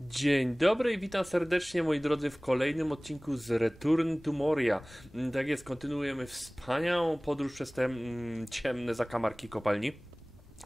Dzień dobry i witam serdecznie moi drodzy w kolejnym odcinku z Return to Moria. Mm, Tak jest, kontynuujemy wspaniałą podróż przez te mm, ciemne zakamarki kopalni.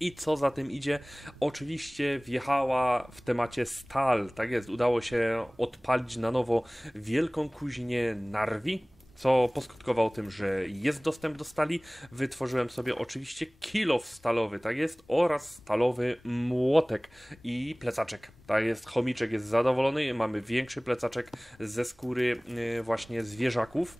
I co za tym idzie? Oczywiście wjechała w temacie stal. Tak jest, udało się odpalić na nowo wielką kuźnię Narwi. Co poskutkowało tym, że jest dostęp do stali. Wytworzyłem sobie oczywiście kilof stalowy, tak jest, oraz stalowy młotek i plecaczek. Tak jest, chomiczek jest zadowolony. Mamy większy plecaczek ze skóry yy, właśnie zwierzaków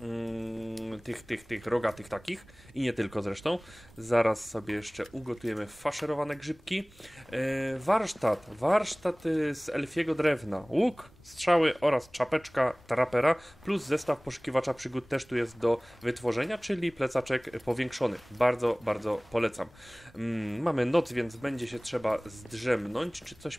mm, tych, tych, tych rogatych takich i nie tylko zresztą. Zaraz sobie jeszcze ugotujemy faszerowane grzybki. E, warsztat, warsztat y, z elfiego drewna, łuk, strzały oraz czapeczka trapera plus zestaw poszukiwacza przygód też tu jest do wytworzenia, czyli plecaczek powiększony. Bardzo, bardzo polecam. Mm, mamy noc, więc będzie się trzeba zdrzemnąć. Czy coś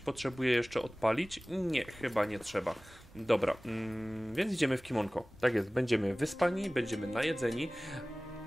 potrzebuję jeszcze odpalić? Nie, chyba nie trzeba. Dobra, mm, więc idziemy w kimonko. Tak jest, będziemy wyspani, będziemy najedzeni.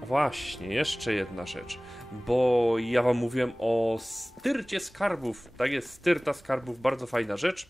Właśnie, jeszcze jedna rzecz, bo ja wam mówiłem o styrcie skarbów. Tak jest, styrta skarbów, bardzo fajna rzecz.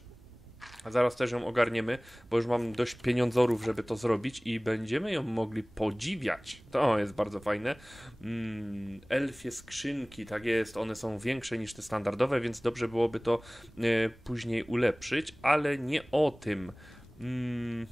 Zaraz też ją ogarniemy, bo już mam dość pieniądzorów, żeby to zrobić i będziemy ją mogli podziwiać. To jest bardzo fajne. Mm, elfie skrzynki, tak jest, one są większe niż te standardowe, więc dobrze byłoby to e, później ulepszyć, ale nie o tym. Mm.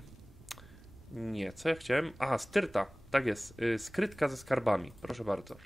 Nie, co ja chciałem? A, styrta, tak jest, y, skrytka ze skarbami, proszę bardzo.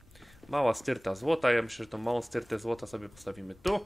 Mała styrta złota, ja myślę, że tą małą styrtę złota sobie postawimy tu.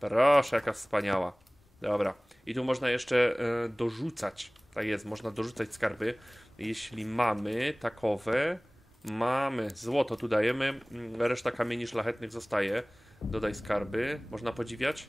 Proszę, jaka wspaniała. Dobra. I tu można jeszcze e, dorzucać. Tak jest, można dorzucać skarby. Jeśli mamy takowe, mamy złoto, tu dajemy, mm, reszta kamieni szlachetnych zostaje. Dodaj skarby. Można podziwiać?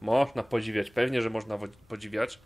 Można podziwiać, pewnie, że można podziwiać.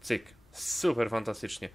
Cyk. Super fantastycznie.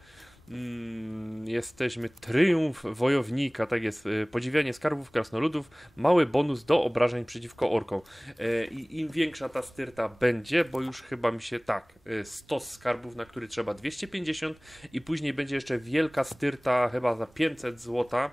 Mm, jesteśmy triumf wojownika, tak jest. y, Podziwianie skarbów krasnoludów, mały bonus do obrażeń przeciwko orkom. E, I im większa ta styrta będzie, bo już chyba mi się tak, y, 100 skarbów, na który trzeba 250 i później będzie jeszcze wielka styrta chyba za 500 złota.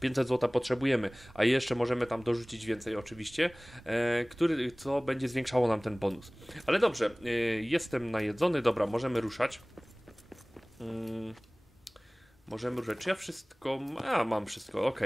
500 złota potrzebujemy, a jeszcze możemy tam dorzucić więcej oczywiście, e, który, co będzie zwiększało nam ten bonus. Ale dobrze, e, jestem najedzony, dobra, możemy ruszać. Mm, możemy. Czy ja wszystko. A, mam wszystko, ok.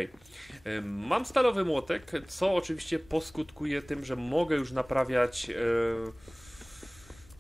Mam stalowy młotek, co oczywiście poskutkuje tym, że mogę już naprawiać. E,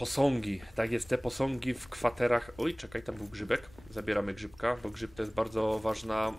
posągi. Tak jest, te posągi w kwaterach. Oj, czekaj, tam był grzybek. Zabieramy grzybka, bo grzyb to jest bardzo ważna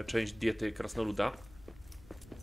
e, część diety krasnoluda.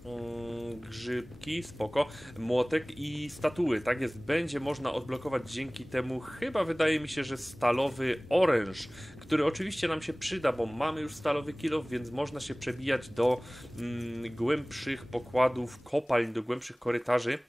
Mm, grzybki, spoko, młotek i statuły, tak jest, będzie można odblokować dzięki temu, chyba wydaje mi się, że stalowy oręż, który oczywiście nam się przyda, bo mamy już stalowy kilof, więc można się przebijać do mm, głębszych pokładów kopalń, do głębszych korytarzy,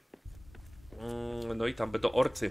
Mm, no i tam będą orcy.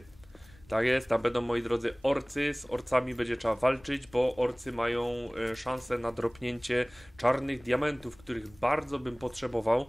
Tak jest, tam będą moi drodzy orcy, z orcami będzie trzeba walczyć, bo orcy mają e, szansę na dropnięcie czarnych diamentów, których bardzo bym potrzebował, e,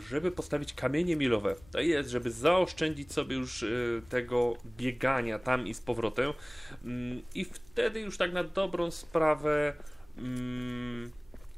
żeby postawić kamienie milowe. To jest, żeby zaoszczędzić sobie już e, tego biegania tam i z powrotem. Mm, I wtedy już tak na dobrą sprawę mm,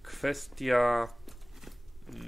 kwestia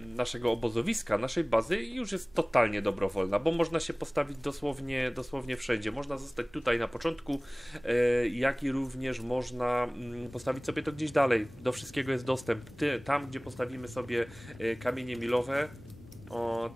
naszego obozowiska, naszej bazy już jest totalnie dobrowolna, bo można się postawić dosłownie, dosłownie wszędzie. Można zostać tutaj na początku, e, jak i również można mm, postawić sobie to gdzieś dalej. Do wszystkiego jest dostęp. Tam, gdzie postawimy sobie e, kamienie milowe,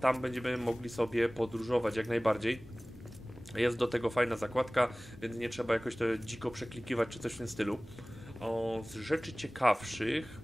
tam będziemy mogli sobie podróżować jak najbardziej. Jest do tego fajna zakładka, więc nie trzeba jakoś to dziko przeklikiwać czy coś w tym stylu. Z rzeczy ciekawszych,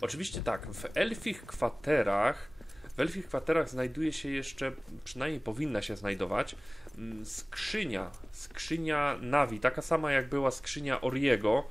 Oczywiście tak, w elfich kwaterach, w elfich kwaterach znajduje się jeszcze, przynajmniej powinna się znajdować, mm, skrzynia, skrzynia Navi, taka sama jak była skrzynia Oriego.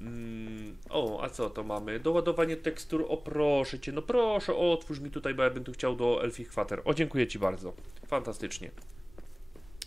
Mm, O, a co to mamy? Doładowanie tekstur, o proszę cię, no proszę, otwórz mi tutaj, bo ja bym tu chciał do elfich kwater. O, dziękuję ci bardzo, fantastycznie.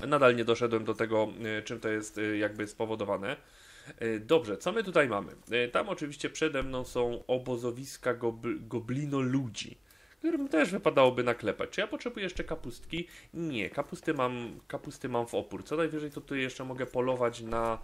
Nadal nie doszedłem do tego, y, czym to jest y, jakby spowodowane. E, Dobrze, co my tutaj mamy? E, Tam oczywiście przede mną są obozowiska gobl goblino-ludzi, którym też wypadałoby naklepać. Czy ja potrzebuję jeszcze kapustki? Nie, kapusty mam, kapusty mam w opór. Co najwyżej to tutaj jeszcze mogę polować na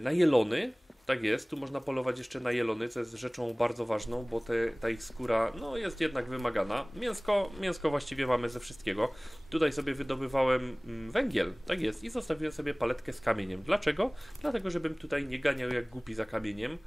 na jelony. Tak jest, tu można polować jeszcze na jelony, co jest rzeczą bardzo ważną, bo te, ta ich skóra no, jest jednak wymagana. Mięsko, mięsko właściwie mamy ze wszystkiego. Tutaj sobie wydobywałem mm, węgiel, tak jest, i zostawiłem sobie paletkę z kamieniem. Dlaczego? Dlatego, żebym tutaj nie ganiał jak głupi za kamieniem.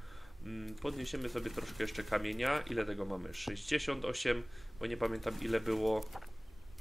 Mm, podniesiemy sobie troszkę jeszcze kamienia. Ile tego mamy? 68, bo nie pamiętam ile było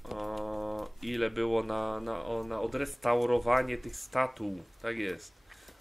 o, ile było na, na, o, na odrestaurowanie tych statuł. Tak jest.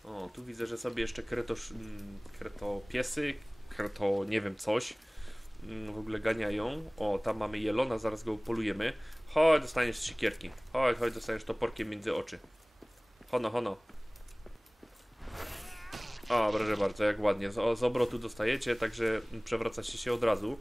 O, tu widzę, że sobie jeszcze kreto, mm, kreto piesy, kreto nie wiem coś mm, w ogóle ganiają. O, tam mamy jelona, zaraz go polujemy. Chodź, dostaniesz sikierki. Chodź, chodź, dostaniesz toporkiem między oczy. Hono, hono. O, proszę bardzo, jak ładnie. Z, z obrotu dostajecie, także przewracacie się od razu.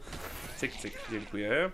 Cyk, cyk, dziękuję.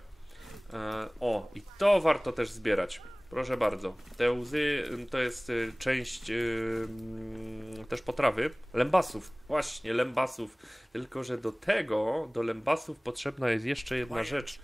E, o, i to warto też zbierać. Proszę bardzo. Te łzy to jest y, część yy, też potrawy. Lębasów. Właśnie, lębasów. Tylko, że do tego, do lębasów potrzebna jest jeszcze jedna rzecz.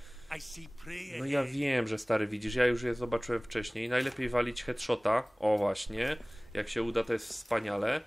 No ja wiem, że stary widzisz, ja już je zobaczyłem wcześniej. Najlepiej walić headshota. O właśnie. Jak się uda, to jest wspaniale.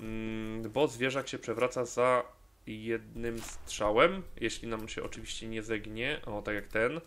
Mm, bo zwierzak się przewraca za jednym strzałem. Jeśli nam się oczywiście nie zegnie. O, tak jak ten.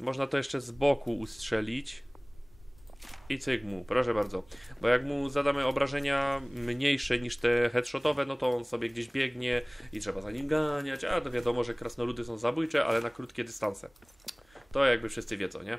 Można to jeszcze z boku ustrzelić. I cyk mu, proszę bardzo. Bo jak mu zadamy obrażenia mniejsze niż te headshotowe, no to on sobie gdzieś biegnie i trzeba za nim ganiać. A to wiadomo, że krasnoludy są zabójcze, ale na krótkie dystanse. To jakby wszyscy wiedzą, nie?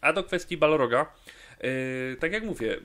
A do kwestii Balroga. Yy, tak jak mówię, yy,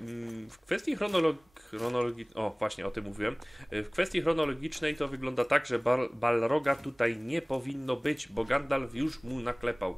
w kwestii chronolog chronologicznej, o właśnie o tym mówiłem, yy, w kwestii chronologicznej to wygląda tak, że Bal Balroga tutaj nie powinno być, bo Gandalf już mu naklepał.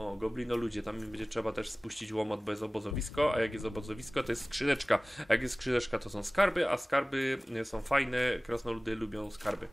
O, goblino ludzie, tam będzie trzeba też spuścić łomot, bo jest obozowisko, a jak jest obozowisko, to jest skrzyneczka. A jak jest skrzyneczka, to są skarby, a skarby są fajne, krasnoludy lubią skarby.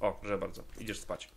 O, proszę bardzo, idziesz spać.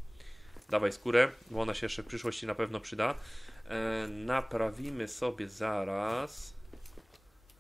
Dawaj skórę, bo ona się jeszcze w przyszłości na pewno przyda. E, naprawimy sobie zaraz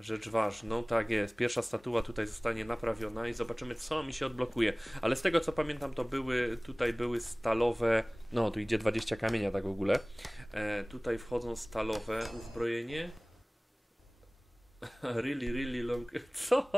rzecz ważną. Tak jest, pierwsza statua tutaj zostanie naprawiona i zobaczymy, co mi się odblokuje. Ale z tego co pamiętam, to były tutaj były stalowe. No, tu idzie 20 kamienia, tak w ogóle. E, tutaj wchodzą stalowe uzbrojenie. really, really long. Co?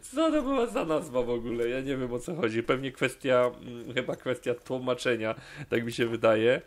Co to była za nazwa w ogóle? Ja nie wiem o co chodzi. Pewnie kwestia, mm, chyba kwestia tłumaczenia, tak mi się wydaje.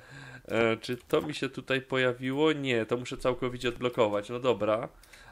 E, czy to mi się tutaj pojawiło? Nie, to muszę całkowicie odblokować. No dobra.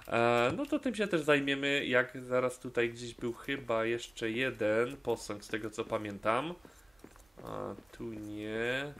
E, no to tym się też zajmiemy, jak zaraz tutaj gdzieś był chyba jeszcze jeden posąg, z tego co pamiętam. A tu nie.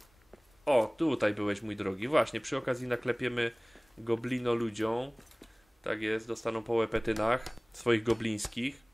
O, tutaj byłeś mój drogi. Właśnie, przy okazji naklepiemy goblino ludziom. Tak jest, dostaną po łepetynach swoich goblińskich.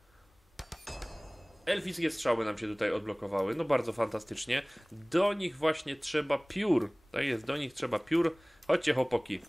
Elfickie strzały nam się tutaj odblokowały. No bardzo fantastycznie. Do nich właśnie trzeba piór. Tak jest, do nich trzeba piór. Chodźcie chłopaki.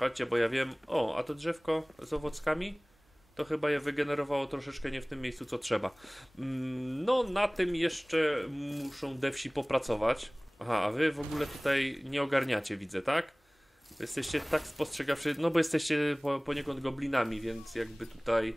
Chodźcie, bo ja wiem... O, a to drzewko z owockami? To chyba je wygenerowało troszeczkę nie w tym miejscu, co trzeba. Mm, no, na tym jeszcze muszą devsi popracować. Aha, a wy w ogóle tutaj nie ogarniacie, widzę, tak? Jesteście tak spostrzegawczy, no bo jesteście po, poniekąd goblinami, więc jakby tutaj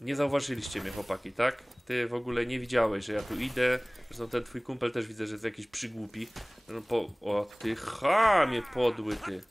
nie zauważyliście mnie, chłopaki, tak? Ty w ogóle nie widziałeś, że ja tu idę. Zresztą ten twój kumpel też widzę, że jest jakiś przygłupi. No po... O, ty chamie podły, ty.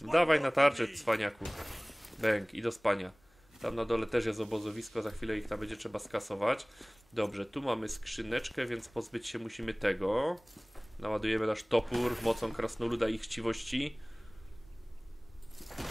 Dawaj na tarczę, cwaniaku. Bęk i do spania. Tam na dole też jest obozowisko, za chwilę ich tam będzie trzeba skasować. Dobrze, tu mamy skrzyneczkę, więc pozbyć się musimy tego. Naładujemy nasz topór mocą krasnoluda i chciwości.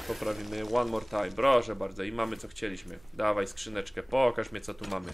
Poprawimy one more time, proszę bardzo i mamy co chcieliśmy. Dawaj skrzyneczkę, pokaż mnie co tu mamy.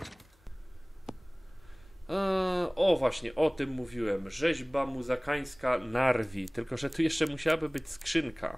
Eee, o właśnie, o tym mówiłem. Rzeźba muzakańska Narwi. Tylko, że tu jeszcze musiałaby być skrzynka.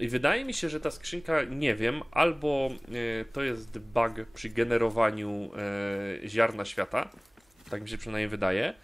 I wydaje mi się, że ta skrzynka, nie wiem, albo e, to jest bug przy generowaniu e, ziarna świata, tak mi się przynajmniej wydaje,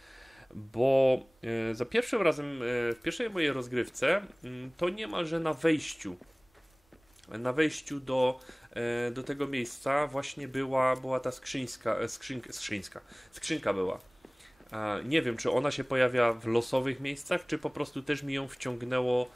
bo e, za pierwszym razem, w pierwszej mojej rozgrywce, m, to niemalże na wejściu, na wejściu do, do tego miejsca właśnie była, była ta skrzynka, skrzyńska, skrzynka była. nie wiem, czy ona się pojawia w losowych miejscach, czy po prostu też mi ją wciągnęło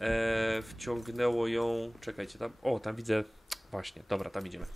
e, wciągnęło ją, czekajcie, tam, o, tam widzę, właśnie, dobra, tam idziemy.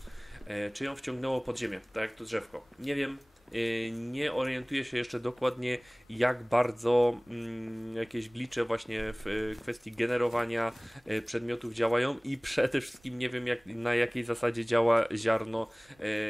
E, czy ją wciągnęło pod ziemię, tak jak to drzewko? Nie wiem, y, nie orientuję się jeszcze dokładnie, jak bardzo mm, jakieś glicze właśnie w y, kwestii generowania y, przedmiotów działają i przede wszystkim nie wiem, jak, na jakiej zasadzie działa ziarno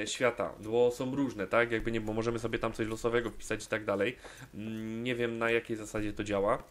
y, świata, bo są różne, tak? Jakby nie, bo możemy sobie tam coś losowego wpisać i tak dalej. Mm, Nie wiem, na jakiej zasadzie to działa.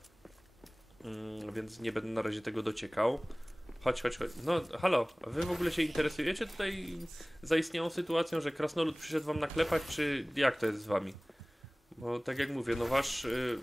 Mm, więc nie będę na razie tego dociekał. Chodź, chodź, chodź. No, halo, wy w ogóle się interesujecie tutaj zaistniałą sytuacją, że krasnolud przyszedł wam naklepać, czy jak to jest z wami? Bo tak jak mówię, no wasz, y,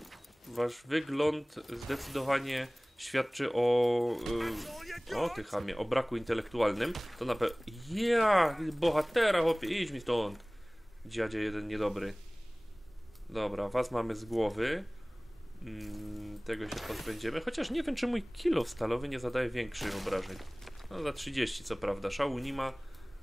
wasz wygląd zdecydowanie świadczy o... Y, o, ty chamie, o braku intelektualnym. To na pewno... Ja, bohatera, chłopie, idź mi stąd. Dziadzie jeden niedobry. Dobra, was mamy z głowy. Mm, tego się pozbędziemy. Chociaż nie wiem, czy mój kilo stalowy nie zadaje większych obrażeń. No za 30 co prawda. Szału nie ma,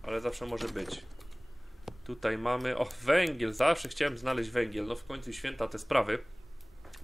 ale zawsze może być. Tutaj mamy... O, węgiel! Zawsze chciałem znaleźć węgiel. No w końcu święta te sprawy.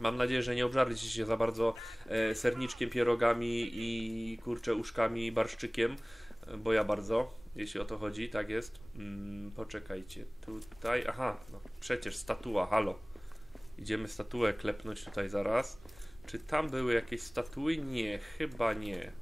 Mam nadzieję, że nie obżarliście się za bardzo e, serniczkiem, pierogami i kurczę uszkami, barszczykiem, e, bo ja bardzo, jeśli o to chodzi, tak jest. Mm, poczekajcie, tutaj, aha, no przecież statua, halo. Idziemy statuę klepnąć tutaj zaraz. Czy tam były jakieś statuły? Nie, chyba nie.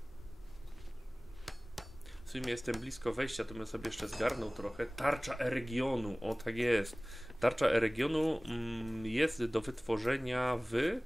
W sumie jestem blisko wejścia, to bym sobie jeszcze zgarnął trochę. Tarcza Eregionu, o tak jest. Tarcza Eregionu mm, jest do wytworzenia w...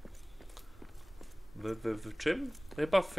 W, w, w czym? Chyba w...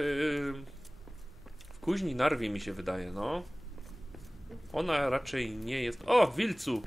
W kuźni Narwi mi się wydaje, no. Ona raczej nie jest... O, Wilcu!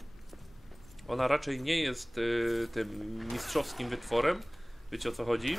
Ona raczej nie jest y, tym mistrzowskim wytworem. Wiecie o co chodzi?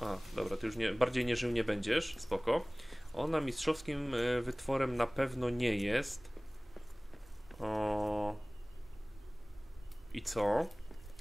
A, dobra, ty już nie, bardziej nie żył nie będziesz, spoko. Ona mistrzowskim y, wytworem na pewno nie jest. O... I co?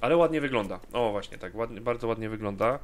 Ale ładnie wygląda. O, właśnie, tak, ładnie, bardzo ładnie wygląda.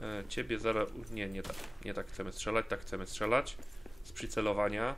E, ciebie zaraz... Nie, nie tak. Nie tak chcemy strzelać, tak chcemy strzelać. Z przycelowania.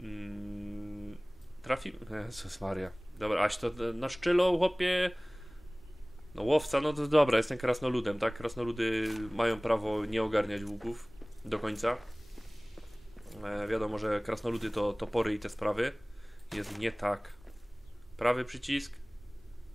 Mm, trafi... Jezus Maria. Dobra, aś to na szczylo, chłopie. No łowca, no to dobra, jestem krasnoludem, tak? Krasnoludy mają prawo nie ogarniać łuków do końca. E, wiadomo, że krasnoludy to topory i te sprawy. Jest nie tak. Prawy przycisk,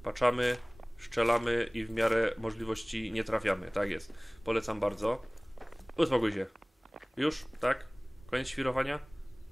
patrzamy, strzelamy i w miarę możliwości nie trafiamy. Tak jest. Polecam bardzo. Uspokój się. Już? Tak? Koniec świrowania?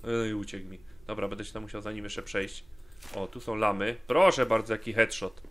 No i uciekł mi. Dobra, będę się tam musiał za nim jeszcze przejść. O, tu są lamy. Proszę bardzo, jaki headshot.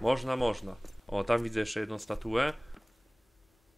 Można, można. O, tam widzę jeszcze jedną statuę.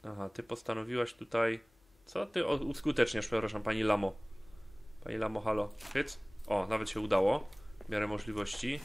Aha, ty postanowiłaś tutaj... Co ty o, uskuteczniasz, przepraszam, pani Lamo? Pani Lamo, halo. Hyc? O, nawet się udało. W miarę możliwości.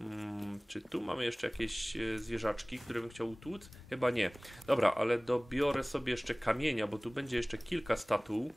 Mm, czy tu mamy jeszcze jakieś e, zwierzaczki, które bym chciał utłuc? Chyba nie. Dobra, ale dobiorę sobie jeszcze kamienia, bo tu będzie jeszcze kilka statuł.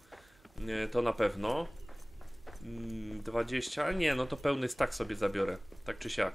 E, to na pewno. Mm, 20, ale nie, no to pełny stak sobie zabiorę. Tak czy siak.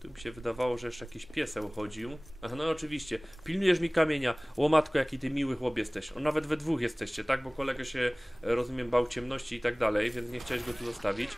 Tu mi się wydawało, że jeszcze jakiś pieseł chodził. Aha, no oczywiście. Pilnujesz mi kamienia. Łomatko, jaki ty miły chłop jesteś. O, nawet we dwóch jesteście, tak? Bo kolega się, e, rozumiem, bał ciemności i tak dalej, więc nie chciałeś go tu zostawić.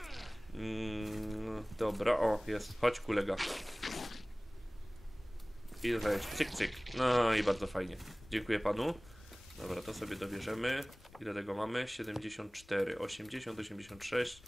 Mm, dobra, o, jest. Chodź, kolega. I leć. Cyk, cyk. No i bardzo fajnie. Dziękuję panu. Dobra, to sobie dobierzemy. Ile tego mamy? 74, 80, 86.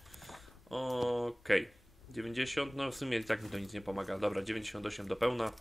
Okej. 90, no w sumie i tak mi to nic nie pomaga. Dobra, 98 do pełna.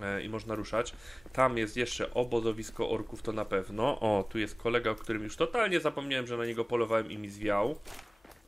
E, I można ruszać. Tam jest jeszcze obozowisko orków, to na pewno. O, tu jest kolega, o którym już totalnie zapomniałem, że na niego polowałem i mi zwiał.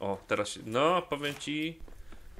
O, teraz, no, powiem ci,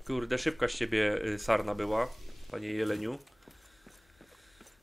kurde, szybka z ciebie y, sarna była, panie Jeleniu.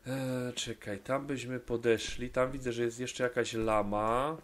Eee, czekaj, tam byśmy podeszli, tam widzę, że jest jeszcze jakaś lama.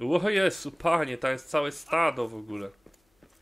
O Jezu, panie, to jest całe stado w ogóle.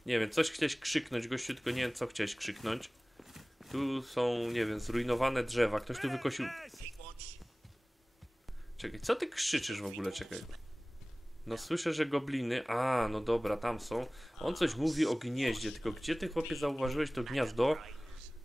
Nie wiem, coś chciałeś krzyknąć, gościu, tylko nie wiem, co chciałeś krzyknąć. Tu są, nie wiem, zrujnowane drzewa, ktoś tu wykosił... Czekaj, co ty krzyczysz w ogóle, czekaj. No słyszę, że gobliny. A, no dobra, tam są. On coś mówi o gnieździe, tylko gdzie ty chłopie zauważyłeś to gniazdo?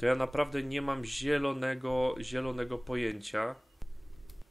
To ja naprawdę nie mam zielonego, zielonego pojęcia.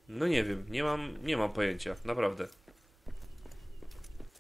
No nie wiem, nie mam, nie mam pojęcia, naprawdę.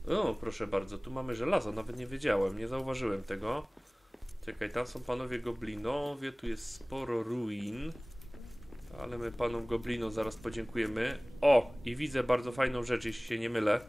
O, proszę bardzo, tu mamy żelazo, nawet nie wiedziałem, nie zauważyłem tego. Czekaj, tam są panowie goblinowie, tu jest sporo ruin. Ale my panom goblinom zaraz podziękujemy. O, i widzę bardzo fajną rzecz, jeśli się nie mylę.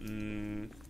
Mm.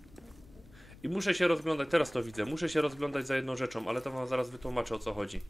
I muszę się rozglądać, teraz to widzę, muszę się rozglądać za jedną rzeczą, ale to wam zaraz wytłumaczę o co chodzi.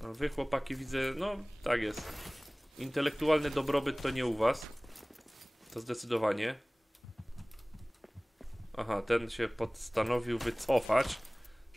Wy chłopaki widzę, no tak jest. Intelektualny dobrobyt to nie u was. To zdecydowanie. Aha, ten się postanowił wycofać.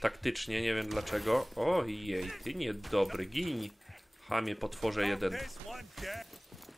Taktycznie, nie wiem dlaczego. Ojej, ty niedobry, gin. Chamie potworze jeden.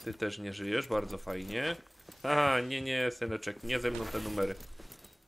Ty też nie żyjesz, bardzo fajnie. Aha, nie, nie, syneczek, nie ze mną te numery.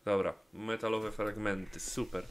Dobra, metalowe fragmenty, super.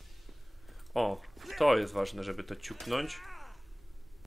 O, to jest ważne, żeby to ciupnąć.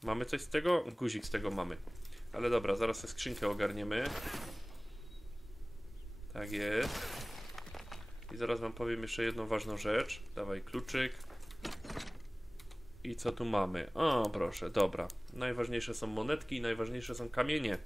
Mamy coś z tego? Guzik z tego mamy. Ale dobra, zaraz tę skrzynkę ogarniemy. Tak jest. I zaraz wam powiem jeszcze jedną ważną rzecz. Dawaj kluczyk. I co tu mamy? O, proszę, dobra. Najważniejsze są monetki i najważniejsze są kamienie.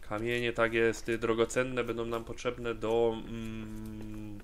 Kamienie, tak jest, drogocenne będą nam potrzebne do mm,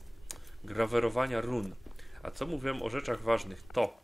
grawerowania run. A co mówiłem o rzeczach ważnych? To,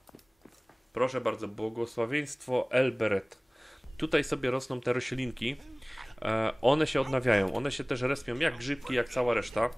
proszę bardzo, błogosławieństwo Elberet. Tutaj sobie rosną te roślinki. E, one się odnawiają, one się też respią jak grzybki, jak cała reszta.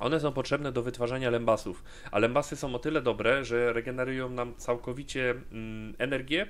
One są potrzebne do wytwarzania lębasów, a lębasy są o tyle dobre, że regenerują nam całkowicie mm, energię,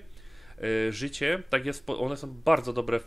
y, życie. Tak jest, one są bardzo dobre, y,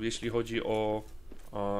jeśli chodzi o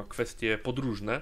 kwestie podróżne.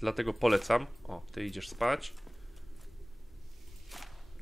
Dlatego polecam. O, ty idziesz spać.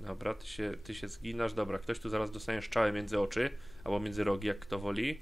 Dobra, ty się, ty się zginasz. Dobra, ktoś tu zaraz dostanie szczałę między oczy, albo między rogi, jak kto woli.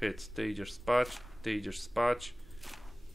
Hyc, ty idziesz spać, ty idziesz spać.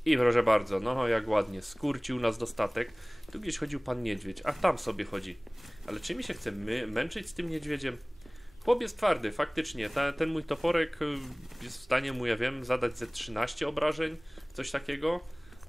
I proszę bardzo, no jak ładnie, skurcił nas dostatek. Tu gdzieś chodził pan niedźwiedź, a tam sobie chodzi. Ale czy mi się chce my męczyć z tym niedźwiedziem? Chłop jest twardy, faktycznie. Ta, ten mój toporek y, jest w stanie mu, ja wiem, zadać ze 13 obrażeń, coś takiego.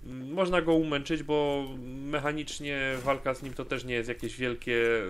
Można go umęczyć, bo mechanicznie walka z nim to też nie jest jakieś wielkie, yy,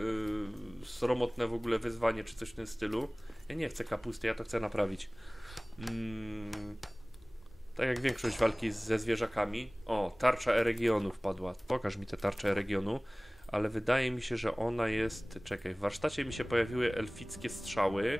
sromotne w ogóle wyzwanie, czy coś w tym stylu. Ja nie chcę kapusty, ja to chcę naprawić. Mm, tak jak większość walki ze zwierzakami. O, tarcza E-regionu wpadła. Pokaż mi tę tarczę E-regionu. Ale wydaje mi się, że ona jest. Czekaj, w warsztacie mi się pojawiły elfickie strzały.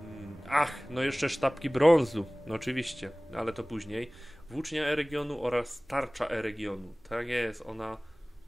Mm, Ach, no jeszcze sztabki brązu. No oczywiście, ale to później. Włócznia E-regionu oraz tarcza E-regionu. Tak jest, ona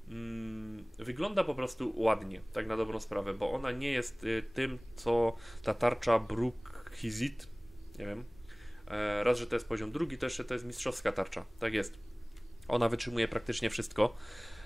mm, wygląda po prostu ładnie, tak na dobrą sprawę, bo ona nie jest y, tym, co ta tarcza Brukhizit. Nie wiem, E, Raz, że to jest poziom drugi, to jeszcze to jest mistrzowska tarcza. Tak jest. Ona wytrzymuje praktycznie wszystko.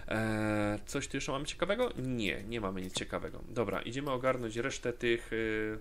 E, coś tu jeszcze mamy ciekawego? Nie, nie mamy nic ciekawego. Dobra, idziemy ogarnąć resztę tych. y,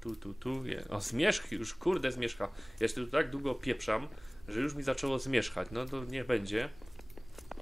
Tu, tu, tu. Je. O, zmierzch już, kurde, zmierzcha. Jeszcze tu tak długo pieprzam, że już mi zaczęło zmierzchać. No to niech będzie.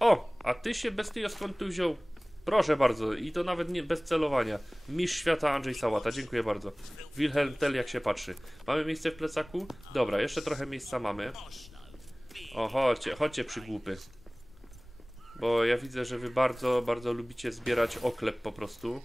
O, a ty się bez tej skąd tu wziął? Proszę bardzo, i to nawet nie bez celowania. Mistrz świata Andrzej Sałata, dziękuję bardzo. Wilhelm Tell jak się patrzy. Mamy miejsce w plecaku? Dobra, jeszcze trochę miejsca mamy. O, chodźcie, chodźcie przygłupy. Bo ja widzę, że wy bardzo, bardzo lubicie zbierać oklep po prostu.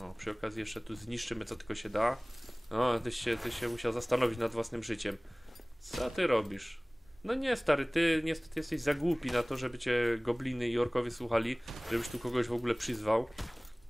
O, przy okazji jeszcze tu zniszczymy co tylko się da. O, tyś się, ty się musiał zastanowić nad własnym życiem. Co ty robisz? No nie, stary, ty niestety jesteś za głupi na to, żeby cię gobliny i orkowie słuchali, żebyś tu kogoś w ogóle przyzwał,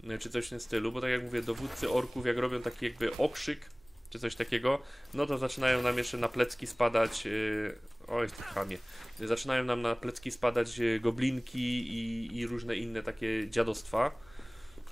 e, czy coś w tym stylu, bo tak jak mówię, dowódcy orków, jak robią taki jakby okrzyk, czy coś takiego, no to zaczynają nam jeszcze na plecki spadać, yy, oj, ty chamie, zaczynają nam na plecki spadać yy, goblinki i, i różne inne takie dziadostwa.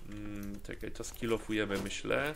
Mm, czekaj, to skillofujemy, myślę.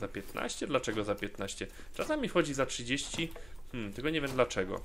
Za 15? Dlaczego za 15? Czasami wchodzi za 30, hmm, tylko nie wiem dlaczego.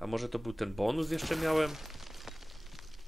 A może to był ten bonus jeszcze miałem?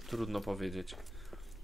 Trudno powiedzieć.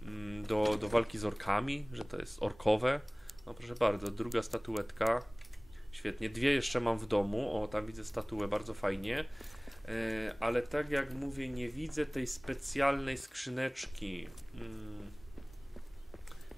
Mm, Do, do walki z orkami, że to jest orkowe. No proszę bardzo, druga statuetka. Świetnie. Dwie jeszcze mam w domu. O, tam widzę statuę, bardzo fajnie. E, ale tak jak mówię, nie widzę tej specjalnej skrzyneczki. Mm.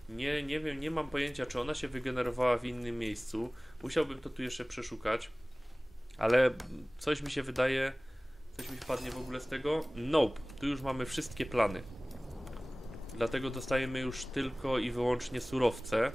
Nie, nie wiem, nie mam pojęcia, czy ona się wygenerowała w innym miejscu. Musiałbym to tu jeszcze przeszukać. Ale coś mi się wydaje, coś mi wpadnie w ogóle z tego. Nope, tu już mamy wszystkie plany. Dlatego dostajemy już tylko i wyłącznie surowce.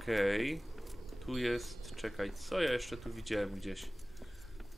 Okej. Tu jest. Czekaj, co ja jeszcze tu widziałem gdzieś?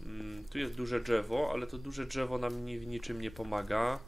Mm, tu jest duże drzewo, ale to duże drzewo nam ni w niczym nie pomaga.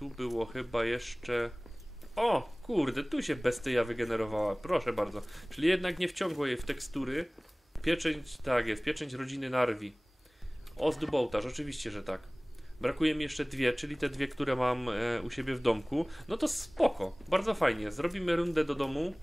Tu było chyba jeszcze. O, kurde, tu się bestia wygenerowała. Proszę bardzo. Czyli jednak nie wciągło jej w tekstury. Pieczęć, tak jest, pieczęć rodziny Narwi. Ozdbołtarz, oczywiście, że tak. Brakuje mi jeszcze dwie, czyli te dwie, które mam e, u siebie w domku. No to spoko, bardzo fajnie. Zrobimy rundę do domu.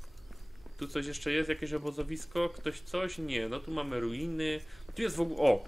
Tu coś jeszcze jest, jakieś obozowisko, ktoś coś? Nie, no tu mamy ruiny. Tu jest w ogóle, o,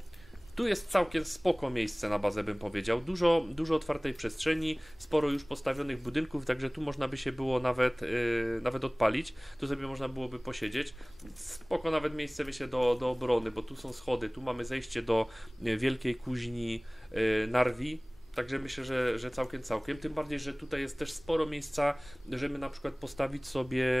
tu jest całkiem spoko miejsce na bazę, bym powiedział. Dużo, dużo otwartej przestrzeni, sporo już postawionych budynków, także tu można by się było nawet, yy, nawet odpalić. Tu sobie można byłoby posiedzieć. Spoko nawet miejsce myślę do, do obrony, bo tu są schody, tu mamy zejście do yy, wielkiej kuźni yy, Narwi. Także myślę, że, że całkiem, całkiem. Tym bardziej, że tutaj jest też sporo miejsca, żeby na przykład postawić sobie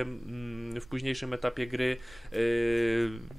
mm, w późniejszym etapie gry yy,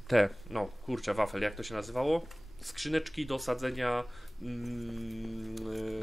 te, no kurczę, wafel, jak to się nazywało? Skrzyneczki do sadzenia mm,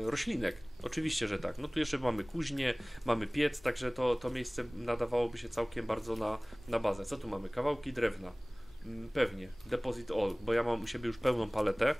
e, roślinek. Oczywiście, że tak. No tu jeszcze mamy kuźnię, mamy piec, także to, to miejsce nadawałoby się całkiem bardzo na, na bazę. Co tu mamy? Kawałki drewna. Mm, pewnie. Deposit all, bo ja mam u siebie już pełną paletę.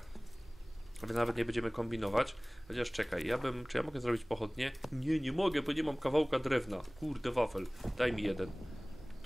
Więc nawet nie będziemy kombinować. Chociaż czekaj, ja bym. Czy ja mogę zrobić pochodnie? Nie, nie mogę, bo nie mam kawałka drewna. Kurde, wafel. Daj mi jeden.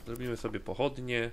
Zrobimy sobie pochodnie.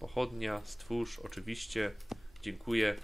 Pochodnia, stwórz, oczywiście. Dziękuję.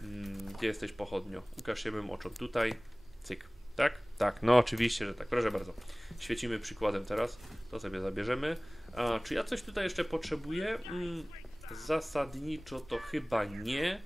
Mm, gdzie jesteś pochodnio? Ukaż się mym oczom tutaj. Cyk. Tak? Tak, no oczywiście, że tak. Proszę bardzo. Świecimy przykładem teraz. To sobie zabierzemy. A, czy ja coś tutaj jeszcze potrzebuję? Mm, zasadniczo to chyba nie.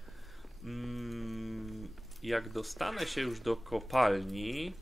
Mm, jak dostanę się już do kopalni,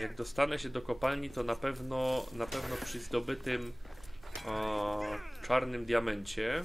jak dostanę się do kopalni, to na pewno, na pewno przy zdobytym o, czarnym diamencie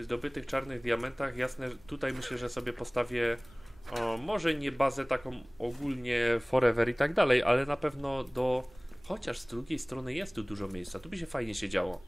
przy zdobytych czarnych diamentach, jasne, tutaj myślę, że sobie postawię o, może nie bazę taką ogólnie forever i tak dalej, ale na pewno do... Chociaż z drugiej strony jest tu dużo miejsca, tu by się fajnie się działo.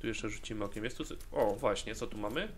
Tu jeszcze rzucimy okiem, jest tu... O, właśnie, co tu mamy?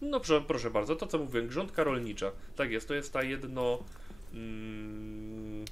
No proszę bardzo, to co mówiłem, grządka rolnicza. Tak jest, to jest ta jedno... Mm,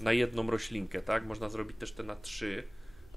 na jedną roślinkę, tak? Można zrobić też te na trzy.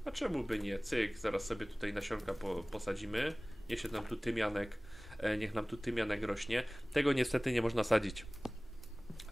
A czemu by nie? Cyk, zaraz sobie tutaj nasionka po, posadzimy. Niech się nam tu tymianek, e, niech nam tu tymianek rośnie. Tego niestety nie można sadzić.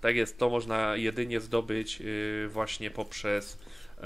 Tak jest, to można jedynie zdobyć yy, właśnie poprzez. Yy,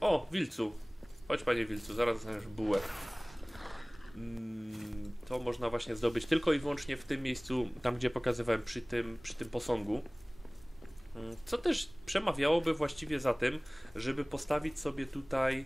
o, wilcu. Chodź, panie wilcu, zaraz dostaniesz bułę. Yy, to można właśnie zdobyć tylko i wyłącznie w tym miejscu, tam gdzie pokazywałem przy tym, przy tym posągu. Mm, co też przemawiałoby właściwie za tym, żeby postawić sobie tutaj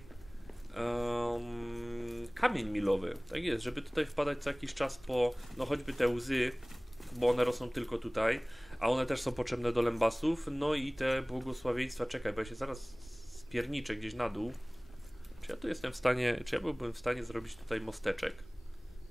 um, kamień milowy. Tak jest, żeby tutaj wpadać co jakiś czas po, no choćby te łzy, bo one rosną tylko tutaj, a one też są potrzebne do lębasów, no i te błogosławieństwa, czekaj, bo ja się zaraz spierniczę gdzieś na dół. Czy ja tu jestem w stanie, czy ja byłbym w stanie zrobić tutaj mosteczek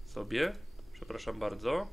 sobie? Przepraszam bardzo.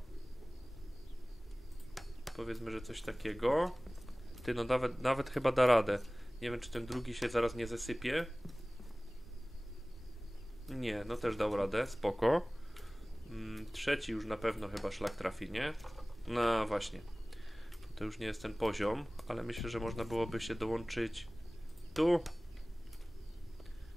Powiedzmy, że coś takiego. Ty, no nawet, nawet chyba da radę. Nie wiem, czy ten drugi się zaraz nie zesypie. Nie, no też dał radę, spoko. Mm, trzeci już na pewno chyba szlak trafi, nie? No właśnie. To już nie jest ten poziom, ale myślę, że można byłoby się dołączyć tu.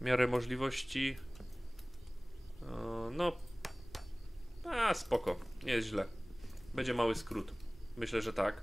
W miarę możliwości. No. A, spoko. Nie jest źle. Będzie mały skrót. Myślę, że tak.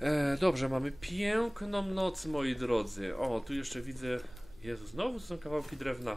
E, dobrze, mamy piękną noc, moi drodzy. O, tu jeszcze widzę Jezu, znowu są kawałki drewna.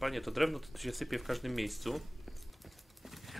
Panie, to drewno to się sypie w każdym miejscu.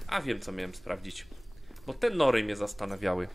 A wiem, co miałem sprawdzić. Bo te nory mnie zastanawiały.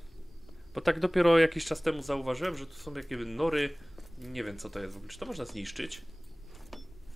Bo tak dopiero jakiś czas temu zauważyłem, że tu są jakieś nory. Nie wiem, co to jest w ogóle. Czy to można zniszczyć?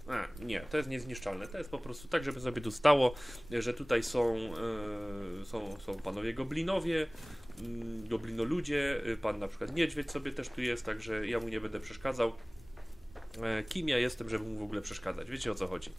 A, nie, to jest niezniszczalne. To jest po prostu tak, żeby sobie tu stało, że tutaj są, yy, są, są panowie goblinowie, yy, goblinoludzie, pan na przykład niedźwiedź sobie też tu jest, także ja mu nie będę przeszkadzał. E, kim ja jestem, żeby mu w ogóle przeszkadzać. Wiecie o co chodzi.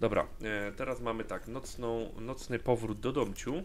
Dobra, e, teraz mamy tak, nocną, nocny powrót do domciu.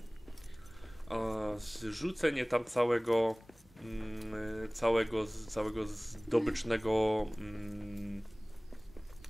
Zrzucenie tam całego mm, całego, całego zdobycznego mm,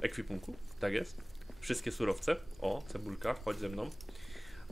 ekwipunku. Tak jest. Wszystkie surowce. O, cebulka, chodź ze mną.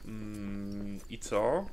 Mm, I co?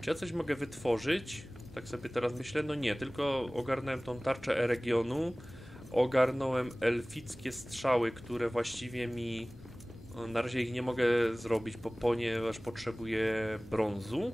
Czy ja coś mogę wytworzyć? Tak sobie teraz myślę. No nie, tylko ogarnąłem tą tarczę e-regionu ogarnąłem elfickie strzały, które właściwie mi no, na razie ich nie mogę zrobić, ponieważ potrzebuję brązu.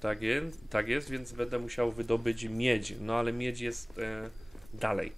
Tak jest, tak jest, więc będę musiał wydobyć miedź. No ale miedź jest e, dalej.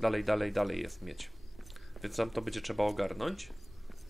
Dalej, dalej, dalej jest miedź. Więc tam to będzie trzeba ogarnąć.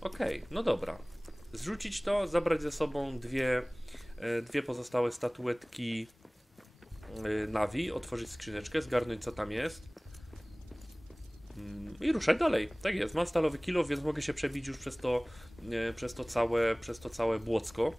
Okej, okay, no dobra. zrzucić to, zabrać ze sobą dwie, e, dwie pozostałe statuetki e, Navi, otworzyć skrzyneczkę, zgarnąć co tam jest i ruszać dalej. Tak jest, mam stalowy kilo, więc mogę się przebić już przez to, przez to całe, przez to całe błocko.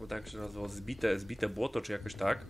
Bo tak się nazywa, zbite, zbite błoto, czy jakoś tak.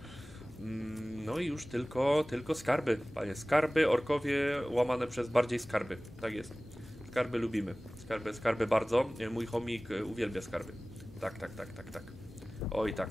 Mm, No i już tylko, tylko skarby, panie. Skarby, orkowie łamane przez bardziej skarby. Tak jest. Skarby lubimy. Skarby, skarby bardzo. Mój chomik e, uwielbia skarby. Tak, tak, tak, tak, tak. Oj, tak.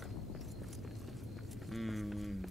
Mm.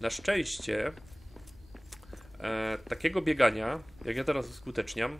Na szczęście e, takiego biegania, jak ja teraz uskuteczniam,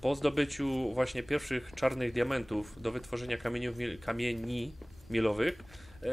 po zdobyciu właśnie pierwszych czarnych diamentów do wytworzenia kamieniów, mil- kamieni milowych, e,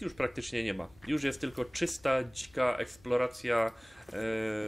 już praktycznie nie ma. Już jest tylko czysta, dzika eksploracja,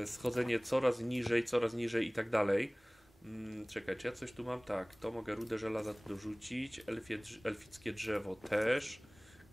e, schodzenie coraz niżej, coraz niżej i tak dalej. Mm, czekaj, czy ja coś tu mam? Tak, to mogę rudę żelaza dorzucić, elfie, elfickie drzewo też.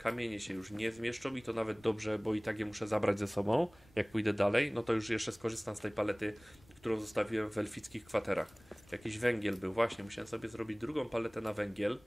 Kamienie się już nie zmieszczą i to nawet dobrze, bo i tak je muszę zabrać ze sobą. Jak pójdę dalej, no to już jeszcze skorzystam z tej palety, którą zostawiłem w elfickich kwaterach. Jakiś węgiel był, właśnie, musiałem sobie zrobić drugą paletę na węgiel.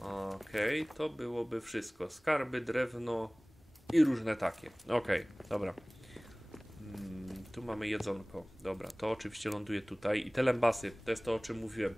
Okej, to byłoby wszystko. Skarby, drewno i różne takie. Okej, dobra. Mm, tu mamy jedzonko. Dobra, to oczywiście ląduje tutaj. I te lębasy, to jest to, o czym mówiłem.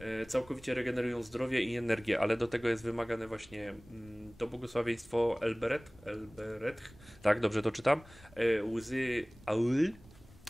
E, całkowicie regenerują zdrowie i energię, ale do tego jest wymagane właśnie mm, to błogosławieństwo Elberet, Elberet, tak, dobrze to czytam, e, łzy Aul,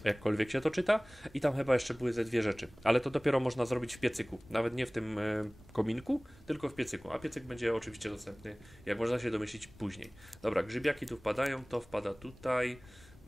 jakkolwiek się to czyta, i tam chyba jeszcze były ze dwie rzeczy, ale to dopiero można zrobić w piecyku, nawet nie w tym e, kominku, tylko w piecyku, a piecyk będzie oczywiście dostępny, jak można się domyślić, później. Dobra, grzybiaki tu wpadają, to wpada tutaj,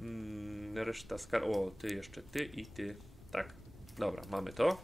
mm, reszta skar... O, ty jeszcze, ty i ty, tak, dobra, mamy to.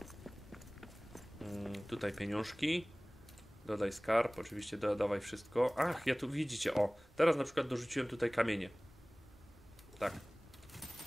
Mm, tutaj pieniążki. Dodaj skarb, oczywiście dodawaj wszystko. Ach, ja tu widzicie, o, teraz na przykład dorzuciłem tutaj kamienie. Tak.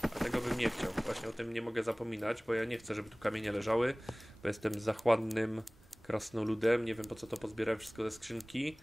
A tego bym nie chciał. Właśnie o tym nie mogę zapominać, bo ja nie chcę, żeby tu kamienie leżały, bo jestem zachłannym krasnoludem. Nie wiem po co to pozbierałem wszystko ze skrzynki,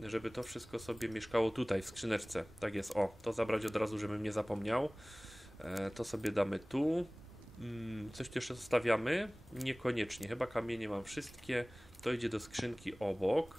żeby to wszystko sobie mieszkało tutaj w skrzyneczce. Tak jest, o, to zabrać od razu, żebym nie zapomniał. E, to sobie damy tu. Mm, Coś tu jeszcze zostawiamy? Niekoniecznie. Chyba kamienie mam wszystkie. To idzie do skrzynki obok.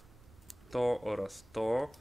To oraz to.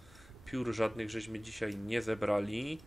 Piór żadnych żeśmy dzisiaj nie zebrali.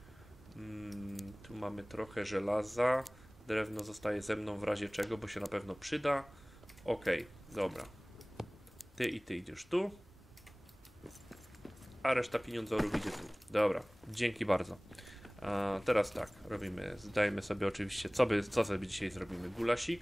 Mm, Tu mamy trochę żelaza. Drewno zostaje ze mną w razie czego, bo się na pewno przyda. Ok, dobra. Ty i ty idziesz tu. A reszta pieniądzorów idzie tu. Dobra, dzięki bardzo. A teraz tak, robimy, zdajemy sobie oczywiście, co, by, co sobie dzisiaj zrobimy? Gulasik?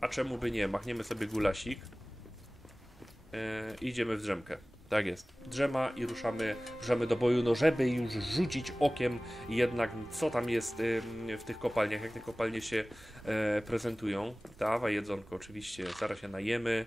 A czemu by nie? Machniemy sobie gulasik. I idziemy w drzemkę. Tak jest. Drzema i ruszamy, ruszamy do boju, no żeby już rzucić okiem jednak, co tam jest w tych kopalniach, jak te kopalnie się e, prezentują. Dawaj jedzonko oczywiście, zaraz się najemy.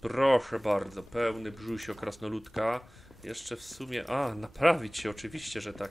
Proszę bardzo, pełny brzusio krasnoludka. Jeszcze w sumie, a, naprawić się, oczywiście, że tak.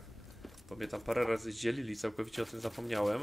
Bo mnie tam parę razy zdzielili, całkowicie o tym zapomniałem.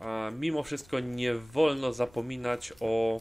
A mimo wszystko nie wolno zapominać o,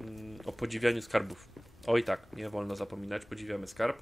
mm, o podziwianiu skarbów. Oj tak, nie wolno zapominać, podziwiamy skarb.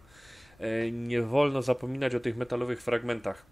E, Nie wolno zapominać o tych metalowych fragmentach.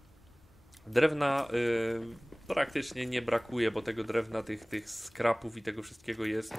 Drewna y, praktycznie nie brakuje, bo tego drewna, tych, tych skrapów i tego wszystkiego jest.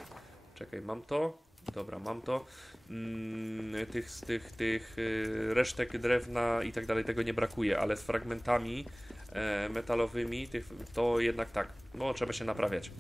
Czekaj, mam to. Dobra, mam to. Mm, tych, tych, tych y, resztek drewna i tak dalej, tego nie brakuje, ale z fragmentami e, metalowymi, tych, to jednak tak, no trzeba się naprawiać.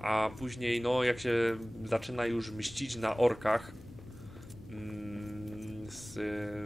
A później, no jak się zaczyna już mścić na orkach mm, z,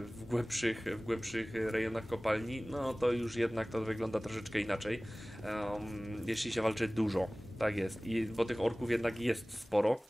w, głębszych, w głębszych rejonach kopalni, no to już jednak to wygląda troszeczkę inaczej. Em, jeśli się walczy dużo, tak jest. I, bo tych orków jednak jest sporo.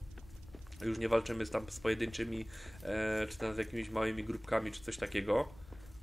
Już nie walczymy tam z pojedynczymi, e, czy tam z jakimiś małymi grupkami, czy coś takiego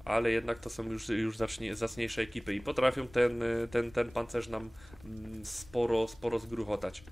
ale jednak to są już, już zacznie, zacniejsze ekipy i potrafią ten, y, ten, ten pancerz nam mm, sporo, sporo zgruchotać.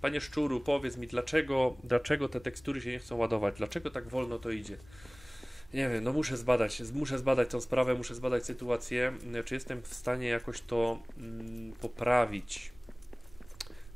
Panie Szczuru, powiedz mi, dlaczego, dlaczego te tekstury się nie chcą ładować? Dlaczego tak wolno to idzie? Nie wiem, no muszę zbadać, muszę zbadać tą sprawę, muszę zbadać sytuację, y, czy jestem w stanie jakoś to mm, poprawić.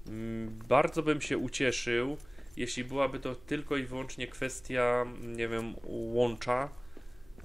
Mm, Bardzo bym się ucieszył, jeśli byłaby to tylko i wyłącznie kwestia, nie wiem, łącza,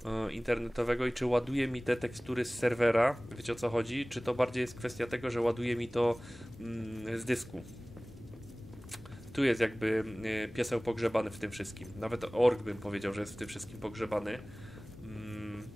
e, internetowego i czy ładuje mi te tekstury z serwera, wiecie o co chodzi? Czy to bardziej jest kwestia tego, że ładuje mi to mm, z dysku? tu jest jakby e, pieseł pogrzebany w tym wszystkim. Nawet ork bym powiedział, że jest w tym wszystkim pogrzebany. Mm,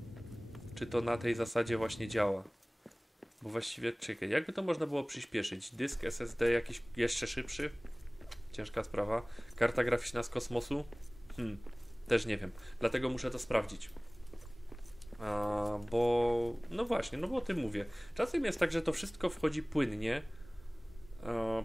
czy to na tej zasadzie właśnie działa? Bo właściwie, czekaj, jakby to można było przyspieszyć? Dysk SSD jakiś jeszcze szybszy? Ciężka sprawa. Karta graficzna z kosmosu? Hmm, też nie wiem. Dlatego muszę to sprawdzić. A, bo, no właśnie, no bo o tym mówię. Czasem jest tak, że to wszystko wchodzi płynnie.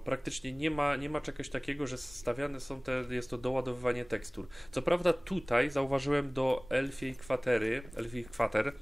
Praktycznie nie ma, nie ma czegoś takiego, że stawiane są te, jest to doładowywanie tekstur. Co prawda tutaj zauważyłem do Elfiej Kwatery, Elfiej Kwater,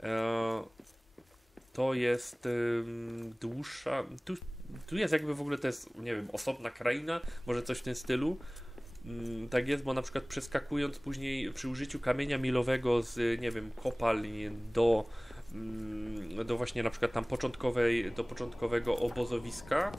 e, to jest y, dłuższa, tu, tu jest jakby w ogóle to jest, nie wiem, osobna kraina, może coś w tym stylu. Mm, tak jest, bo na przykład przeskakując później przy użyciu kamienia milowego z, nie wiem, kopalni do, mm, do właśnie na przykład tam początkowej, do początkowego obozowiska,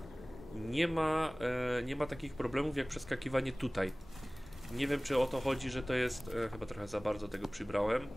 nie ma, e, nie ma takich problemów jak przeskakiwanie tutaj. Nie wiem, czy o to chodzi, że to jest, e, chyba trochę za bardzo tego przybrałem. Mm,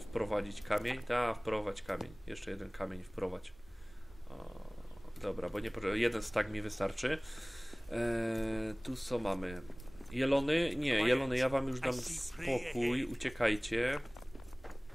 Wprowadzić kamień? Tak, wprowadź kamień. Jeszcze jeden kamień wprowadź. Dobra, bo nie, jeden stack mi wystarczy. Eee, tu co mamy? Jelony? Nie, jelony, ja wam już dam spokój, uciekajcie.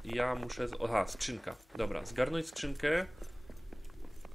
Ja muszę... Aha, skrzynka. Dobra, zgarnąć skrzynkę.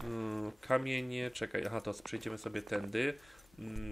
Yy, kamienie, czekaj, aha, to przejdziemy sobie tędy.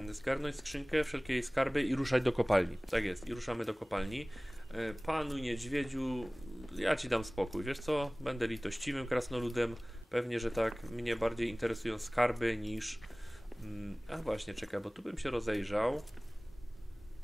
Yy, zgarnąć skrzynkę, wszelkie jej skarby i ruszać do kopalni. Tak jest, i ruszamy do kopalni. Yy, panu niedźwiedziu, ja ci dam spokój, wiesz co? Będę litościwym krasnoludem. Pewnie, że tak. Mnie bardziej interesują skarby niż Mm, a właśnie, czekaj, bo tu bym się rozejrzał.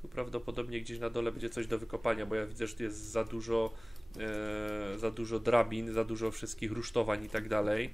Tu prawdopodobnie gdzieś na dole będzie coś do wykopania, bo ja widzę, że tu jest za dużo, e, za dużo drabin, za dużo wszystkich rusztowań i tak dalej.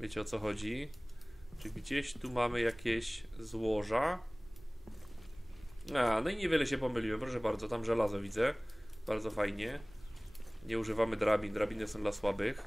Wiecie o co chodzi? Czy gdzieś tu mamy jakieś złoża? A, no i niewiele się pomyliłem, proszę bardzo, tam żelazo widzę. Bardzo fajnie. Nie używamy drabin, drabiny są dla słabych.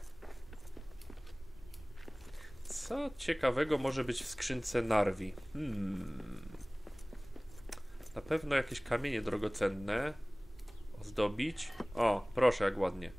Co ciekawego może być w skrzynce Narwi? Hmm. Na pewno jakieś kamienie drogocenne. Ozdobić. O, proszę, jak ładnie.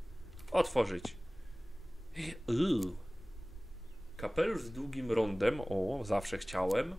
Otworzyć. Uuu. Kapelusz z długim rondem. O, zawsze chciałem.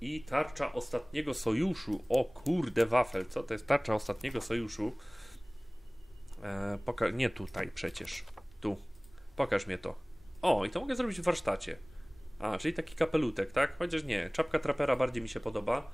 I tarcza ostatniego sojuszu. O kurde, wafel. Co to jest tarcza ostatniego sojuszu? E, nie tutaj przecież. Tu. Pokaż mnie to. O, i to mogę zrobić w warsztacie. A, czyli taki kapelutek, tak? Chociaż nie, czapka trapera bardziej mi się podoba.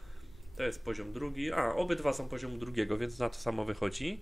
To jest poziom drugi. A, obydwa są poziomu drugiego, więc na to samo wychodzi.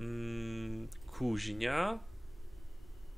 Mm, kuźnia.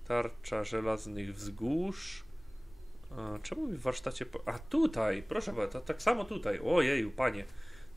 Tarcza żelaznych wzgórz. A, czemu mi w warsztacie... Po... A, tutaj! Proszę bardzo, tak samo tutaj. Ojeju, panie.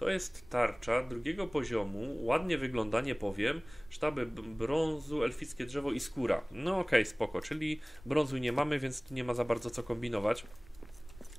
To jest tarcza drugiego poziomu, ładnie wygląda, nie powiem. Sztaby brązu, elfickie drzewo i skóra. No okej, okay, spoko, czyli brązu nie mamy, więc tu nie ma za bardzo co kombinować.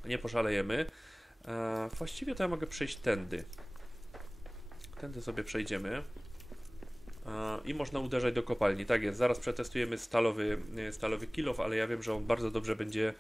Nie poszalejemy. Eee, właściwie to ja mogę przejść tędy. Tędy sobie przejdziemy. Eee, I można uderzać do kopalni. Tak jest, zaraz przetestujemy stalowy, e, stalowy kilof, ale ja wiem, że on bardzo dobrze będzie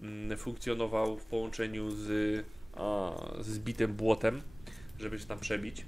mm, funkcjonował w połączeniu z, a, z błotem żeby się tam przebić.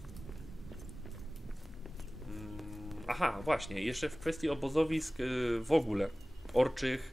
Mm, aha, właśnie, jeszcze w kwestii obozowisk y, w ogóle, orczych,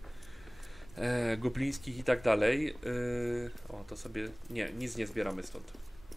e, goblińskich i tak dalej. Y, o, to sobie, nie, nic nie zbieramy stąd.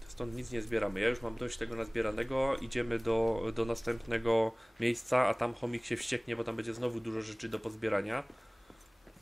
Stąd nic nie zbieramy. Ja już mam dość tego nazbieranego. Idziemy do, do następnego miejsca, a tam chomik się wścieknie, bo tam będzie znowu dużo rzeczy do pozbierania.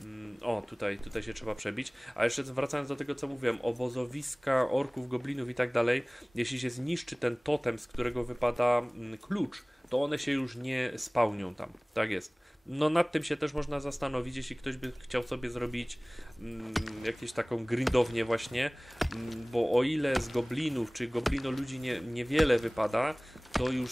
Mm, o, tutaj, tutaj się trzeba przebić. A jeszcze wracając do tego, co mówiłem, obozowiska orków, goblinów i tak dalej, jeśli się zniszczy ten totem, z którego wypada mm, klucz, to one się już nie spełnią tam. Tak jest. No nad tym się też można zastanowić, jeśli ktoś by chciał sobie zrobić mm, jakieś taką grindownię właśnie, mm, bo o ile z goblinów czy goblino ludzi nie, niewiele wypada, to już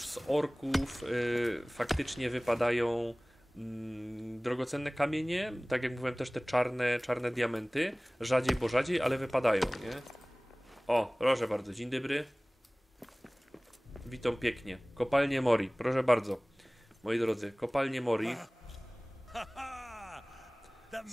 z orków y, faktycznie wypadają drogocenne kamienie, tak jak mówiłem też te czarne, czarne diamenty, rzadziej, bo rzadziej, ale wypadają, nie? O, proszę bardzo, dzień dobry. Witam pięknie. Kopalnie Mori, proszę bardzo. Moi drodzy, kopalnie Mori.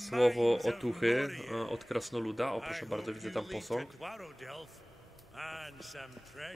Słowo otuchy e, od krasnoluda. O, proszę bardzo, widzę tam posąg.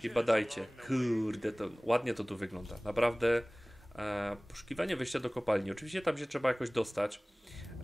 I badajcie. Kurde, to ładnie to tu wygląda. Naprawdę E, poszukiwanie wejścia do kopalni. Oczywiście tam się trzeba jakoś dostać.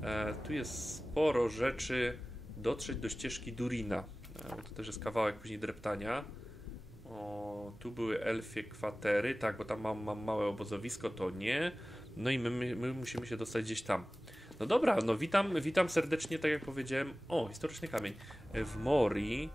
E, tu jest sporo rzeczy. Dotrzeć do ścieżki Durina. E, to też jest kawałek później dreptania. O, tu były elfie kwatery, tak, bo tam mam, mam małe obozowisko, to nie. No i my, my, my musimy się dostać gdzieś tam. No dobra, no witam, witam serdecznie, tak jak powiedziałem. O, historyczny kamień. W Mori,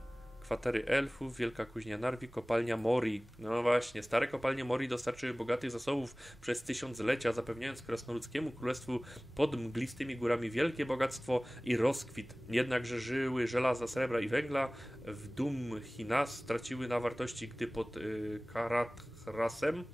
kwatery elfów, wielka kuźnia Narwi, kopalnia Mori. No właśnie, stare kopalnie Mori dostarczyły bogatych zasobów przez tysiąclecia, zapewniając krasnoludzkiemu królestwu pod mglistymi górami wielkie bogactwo i rozkwit. Jednakże żyły żelaza, srebra i węgla w Dum Hinas straciły na wartości, gdy pod y, Karathrasem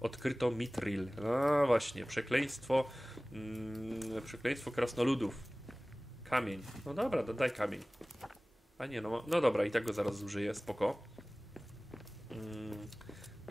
odkryto Mitril. No właśnie, przekleństwo, mm, przekleństwo krasnoludów. Kamień. No dobra, daj kamień. A nie, no, no dobra, i tak go zaraz zużyję, spoko. Mm,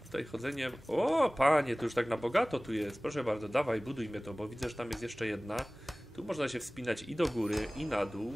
tutaj chodzenie... O, panie, tu już tak na bogato tu jest. Proszę bardzo, dawaj, buduj mnie to, bo widzę, że tam jest jeszcze jedna. Tu można się wspinać i do góry, i na dół.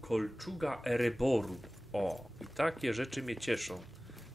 Kolczuga Ereboru. O, i takie rzeczy mnie cieszą.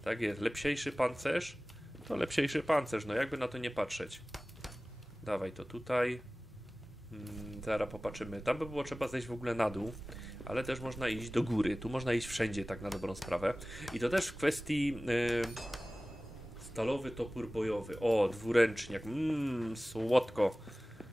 Tak jest, lepsiejszy pancerz, to lepsiejszy pancerz, no jakby na to nie patrzeć. Dawaj to tutaj. Hmm, zaraz popatrzymy. Tam by było trzeba zejść w ogóle na dół, ale też można iść do góry. Tu można iść wszędzie, tak na dobrą sprawę. I to też w kwestii yy, stalowy topór bojowy. O, dwuręczniak. Mmm, słodko.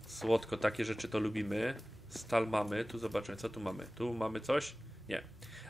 Słodko, takie rzeczy to lubimy. Stal mamy. Tu zobaczymy, co tu mamy. Tu mamy coś? Nie.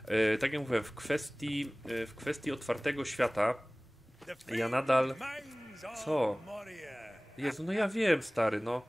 Yy, tak jak mówię, w kwestii, yy, w kwestii otwartego świata ja nadal... Co? Jezu, no ja wiem, stary, no.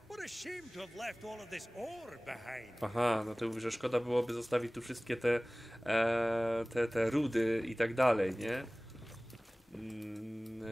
Aha, no to że szkoda byłoby zostawić tu wszystkie te, e, te, te rudy i tak dalej, nie? Mm,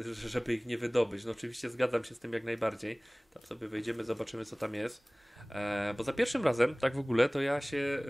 e, żeby ich nie wydobyć. No oczywiście zgadzam się z tym jak najbardziej. Tam sobie wejdziemy, zobaczymy co tam jest. E, bo za pierwszym razem, tak w ogóle, to ja się...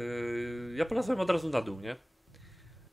E, ja polazłem od razu na dół, nie?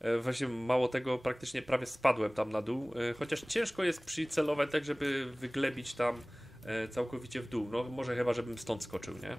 E, właśnie mało tego, praktycznie prawie spadłem tam na dół, e, chociaż ciężko jest przycelować tak, żeby wyglebić tam e, całkowicie w dół. No może chyba, żebym stąd skoczył, nie?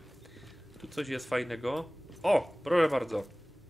Tu coś jest fajnego. O, proszę bardzo.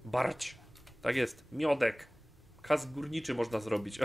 Barć. Tak jest, miodek. Kask górniczy można zrobić,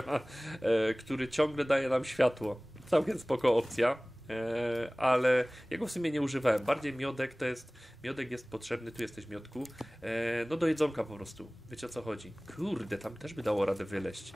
który ciągle daje nam światło. Całkiem spoko opcja. E, ale jego w sumie nie używałem. Bardziej miodek to jest, miodek jest potrzebny, tu jesteś miodku, e, no do jedzonka po prostu. Wiecie o co chodzi? Kurde, tam też by dało radę wyleść.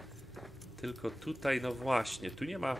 Tylko tutaj, no właśnie, tu nie ma,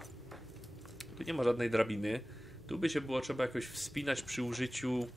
tu nie ma żadnej drabiny. Tu by się było trzeba jakoś wspinać przy użyciu,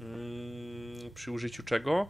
mm, przy użyciu czego?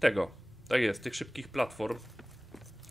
Tego, tak jest, tych szybkich platform.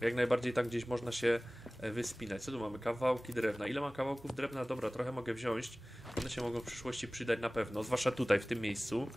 Jak najbardziej tam gdzieś można się wyspinać. Co tu mamy? Kawałki drewna. Ile mam kawałków drewna? Dobra, trochę mogę wziąć. One się mogą w przyszłości przydać na pewno, zwłaszcza tutaj, w tym miejscu.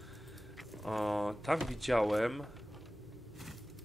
O, tam widziałem...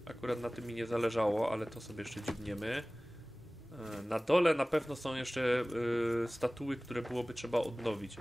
Akurat na tym mi nie zależało, ale to sobie jeszcze dziwniemy. E, na dole na pewno są jeszcze y, statuły, które byłoby trzeba odnowić.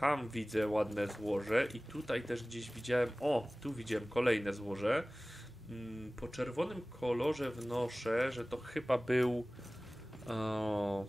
Tam widzę ładne złoże i tutaj też gdzieś widziałem... O, tu widziałem kolejne złoże. Mm, po czerwonym kolorze wnoszę, że to chyba był o...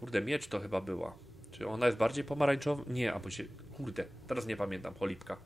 Kurde, miecz to chyba była. Czy ona jest bardziej pomarańczowa? Nie, albo się... Kurde, teraz nie pamiętam, cholipka.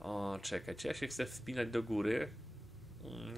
O, czekaj, czy ja się chcę wspinać do góry?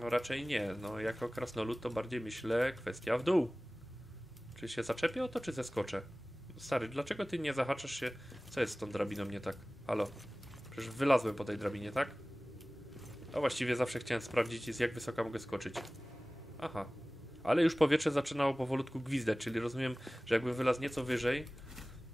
No raczej nie. No, jako krasnolud to bardziej myślę kwestia w dół. Czy się zaczepię o to, czy zeskoczę? Stary, dlaczego ty nie zahaczasz się... Co jest z tą drabiną nie tak? Halo? Przecież wylazłem po tej drabinie, tak? A właściwie zawsze chciałem sprawdzić, jak wysoko mogę skoczyć. Aha, ale już powietrze zaczynało powolutku gwizdać, czyli rozumiem, że jakbym wylazł nieco wyżej,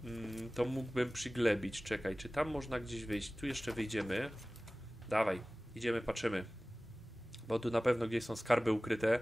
mm, to mógłbym przyglebić. Czekaj, czy tam można gdzieś wyjść? Tu jeszcze wyjdziemy. Dawaj, idziemy, patrzymy. Bo tu na pewno gdzieś są skarby ukryte,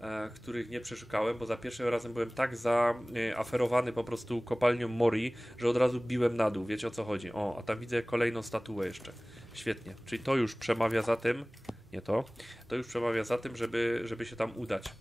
e, których nie przeszukałem, bo za pierwszym razem byłem tak zaaferowany po prostu kopalnią Mori, że od razu biłem na dół. Wiecie o co chodzi? O, a tam widzę kolejną statuę jeszcze. Świetnie. Czyli to już przemawia za tym, nie to, to już przemawia za tym, żeby, żeby się tam udać.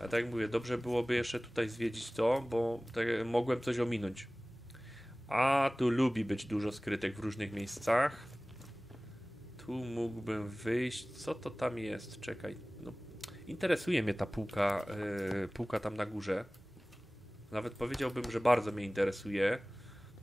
A tak mówię, dobrze byłoby jeszcze tutaj zwiedzić to, bo tak mogłem coś ominąć. A tu lubi być dużo skrytek w różnych miejscach. Tu mógłbym wyjść. Co to tam jest? Czekaj. No, interesuje mnie ta półka, yy, półka tam na górze. Nawet powiedziałbym, że bardzo mnie interesuje.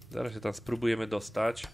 Zaraz się tam spróbujemy dostać.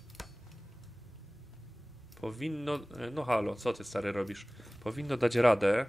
Powinno... No halo, co ty stary robisz? Powinno dać radę.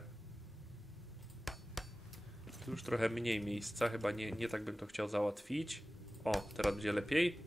Tu już trochę mniej miejsca, chyba nie, nie tak bym to chciał załatwić. O, teraz będzie lepiej.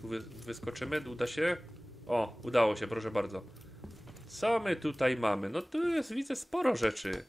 Tu wy, wyskoczymy, uda się. O, udało się, proszę bardzo. Co my tutaj mamy? No tu jest, widzę, sporo rzeczy.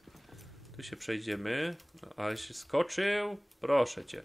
Tu się przejdziemy. No, ale się skoczył. Proszę cię.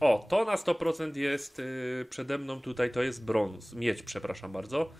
O, to na 100% jest yy, przede mną tutaj, to jest brąz. Miedź, przepraszam bardzo.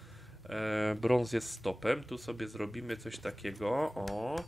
E, brąz jest stopem. Tu sobie zrobimy coś takiego. O.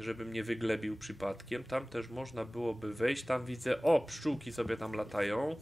Żebym nie wyglebił przypadkiem. Tam też można byłoby wejść. Tam widzę. O, pszczółki sobie tam latają.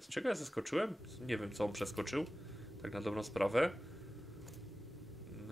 Z czego ja zeskoczyłem? Nie wiem, co on przeskoczył. Tak na dobrą sprawę.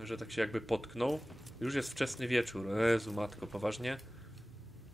Że tak się jakby potknął. Już jest wczesny wieczór. Jezu, matko, poważnie.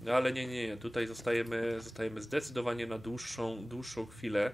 No ale nie, nie, nie. Tutaj zostajemy, zostajemy zdecydowanie na dłuższą, dłuższą chwilę.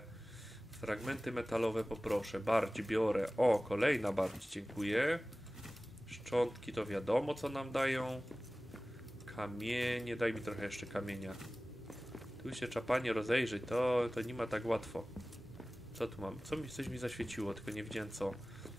Fragmenty metalowe poproszę. Bardź biorę. O, kolejna bardź, dziękuję. Szczątki to wiadomo, co nam dają. Kamienie, daj mi trochę jeszcze kamienia. Tu się czapanie rozejrzeć, to, to nie ma tak łatwo. Co tu mam? Co mi, coś mi zaświeciło, tylko nie widziałem co.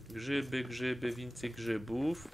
Grzyby, grzyby, więcej grzybów.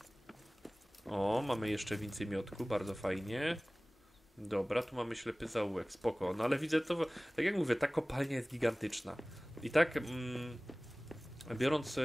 O, mamy jeszcze więcej miotku, bardzo fajnie. Dobra, tu mamy ślepy zaułek, spoko. No ale widzę to, tak jak mówię, ta kopalnia jest gigantyczna. I tak, mm, biorąc y,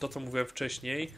to, co mówiłem wcześniej,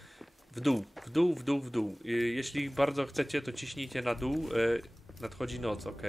w dół, w dół, w dół, w dół. Y, jeśli bardzo chcecie, to ciśnijcie na dół. Y, nadchodzi noc, ok.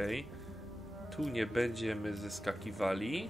Tu nie będziemy zeskakiwali.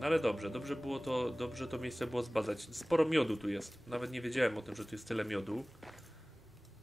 No ale dobrze, dobrze było to, dobrze to miejsce było zbadać. Sporo miodu tu jest. Nawet nie wiedziałem o tym, że tu jest tyle miodu.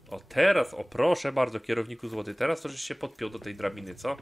O, teraz, o proszę bardzo, kierowniku złoty. Teraz to żeś się podpiął do tej drabiny, co?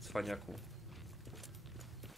Cwaniaku.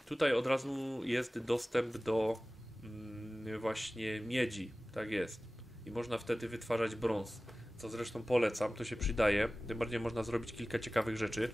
Tutaj od razu jest dostęp do mm, właśnie miedzi. Tak jest. I można wtedy wytwarzać brąz. Co zresztą polecam, to się przydaje. Tym bardziej można zrobić kilka ciekawych rzeczy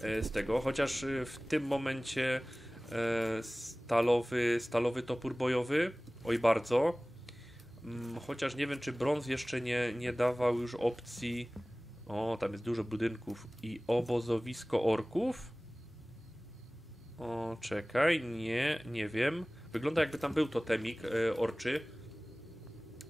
e, z tego. Chociaż e, w tym momencie e, stalowy, stalowy topór bojowy, oj bardzo. Mm, chociaż nie wiem, czy brąz jeszcze nie, nie dawał już opcji. O, tam jest dużo budynków i obozowisko orków. O, czekaj, nie, nie wiem. Wygląda jakby tam był totemik orczy.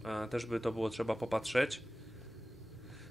A, też by to było trzeba popatrzeć.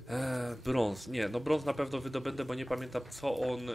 E, brąz, nie, no brąz na pewno wydobędę, bo nie pamiętam co on, e,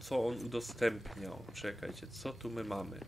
co on udostępniał. Czekajcie, co tu my mamy?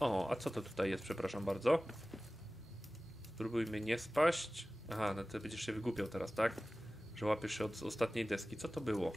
O, a co to tutaj jest, przepraszam bardzo. Spróbujmy nie spaść. Aha, no to będziesz się wygłupiał teraz, tak? Że łapiesz się od ostatniej deski. Co to było?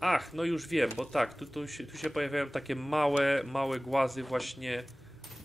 Ach, no już wiem, bo tak, tu, tu, się, tu się pojawiają takie małe, małe głazy właśnie.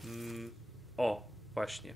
Mm, o, właśnie.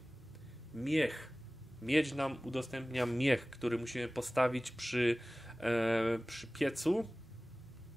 Miech. Miedź nam udostępnia miech, który musimy postawić przy, e, przy piecu,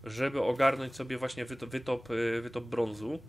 żeby ogarnąć sobie właśnie wytop, e, wytop brązu.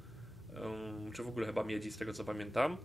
E, czy w ogóle chyba miedzi, z tego co pamiętam.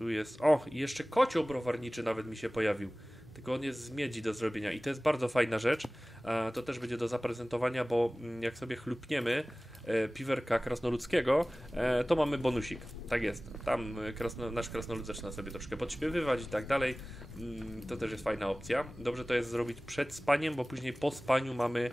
Tu jest. O, i jeszcze kocioł browarniczy nawet mi się pojawił. Tylko on jest z miedzi do zrobienia i to jest bardzo fajna rzecz. E, to też będzie do zaprezentowania, bo mm, jak sobie chlupniemy e, piwerka krasnoludzkiego, e, to mamy bonusik. Tak jest. Tam krasno, nasz krasnolud zaczyna sobie troszkę podśpiewywać i tak dalej. Mm, to też jest fajna opcja. Dobrze to jest zrobić przed spaniem, bo później po spaniu mamy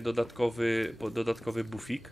dodatkowy, dodatkowy bufik.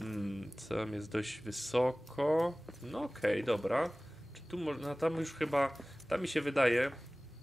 Hmm, tam jest dość wysoko. No okej, okay, dobra. Czy tu można, tam już chyba, tam mi się wydaje,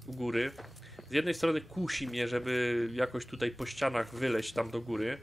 u góry. Z jednej strony kusi mnie, żeby jakoś tutaj po ścianach wyleźć tam do góry.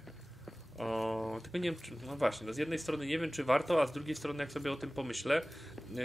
O, tylko nie wiem, czy, no właśnie, no z jednej strony nie wiem, czy warto, a z drugiej strony, jak sobie o tym pomyślę, yy,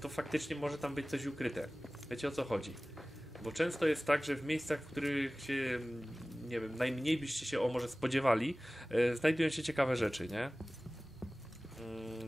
to faktycznie może tam być coś ukryte. Wiecie o co chodzi? Bo często jest tak, że w miejscach, w których się, nie wiem, najmniej byście się o może spodziewali, yy, znajdują się ciekawe rzeczy, nie?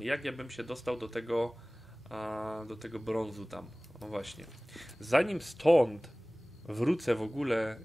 Jak ja bym się dostał do tego, do tego brązu tam? O właśnie. Zanim stąd wrócę w ogóle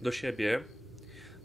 do siebie,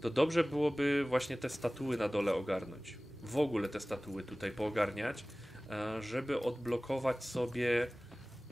to dobrze byłoby właśnie te statuły na dole ogarnąć. W ogóle te statuły tutaj poogarniać, e, żeby odblokować sobie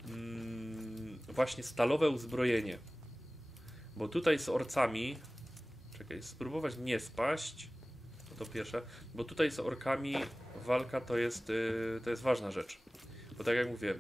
mm, właśnie stalowe uzbrojenie. Bo tutaj z orcami, czekaj, spróbować nie spaść, to pierwsze, bo tutaj z orkami walka to jest, y, to jest ważna rzecz. Bo tak jak mówię,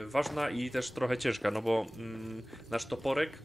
yy, ważna i też trochę ciężka, no bo yy, nasz toporek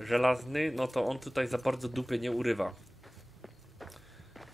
żelazny, no to on tutaj za bardzo dupy nie urywa.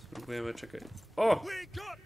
Spróbujemy, czekaj. O!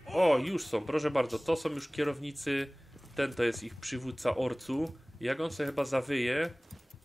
O, już są, proszę bardzo, to są już kierownicy, ten to jest ich przywódca Orcu. Jak on sobie chyba zawyje,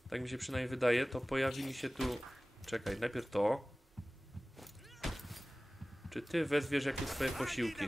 tak mi się przynajmniej wydaje, to pojawi mi się tu... Czekaj, najpierw to. Czy ty wezwiesz jakieś swoje posiłki?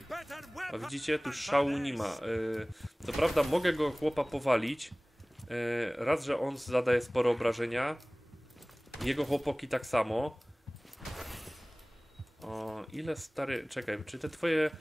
A widzicie, tu szału nie ma. Yy, co prawda mogę go chłopa powalić. Yy, raz, że on zadaje spore obrażenia. Jego chłopoki tak samo. O, ile stary... Czekaj, czy te twoje...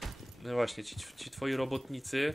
No właśnie, ci, ci twoi robotnicy...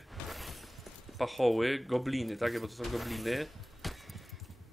Pachoły, gobliny, tak? Bo to są gobliny.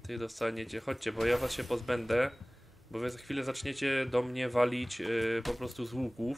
Ty dostaniecie... Chodźcie, bo ja was się pozbędę. Bo wy za chwilę zaczniecie do mnie walić yy, po prostu z łuków.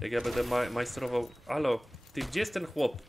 Jak ja będę ma majstrował... Alo, ty gdzie jest ten chłop?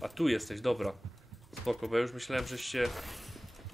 A tu jesteś, dobra. Spoko, bo ja już myślałem, żeś się...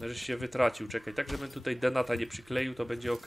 Żeś się wytracił. Czekaj, tak żebym tutaj denata nie przykleił, to będzie ok.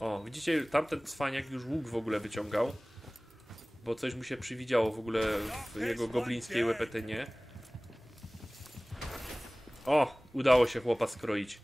O, widzicie, tamten cwaniak już łuk w ogóle wyciągał. Bo coś mu się przywidziało w ogóle w jego goblińskiej łepetynie. O, udało się chłopa skroić.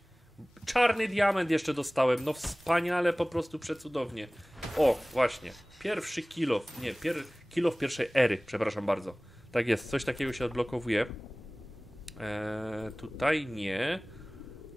Czarny diament jeszcze dostałem. No wspaniale, po prostu przecudownie. O, właśnie. Pierwszy kilo. Nie, pier, kilo w pierwszej ery. Przepraszam bardzo. Tak jest, coś takiego się odblokowuje. Eee, tutaj nie.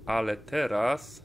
Ale teraz...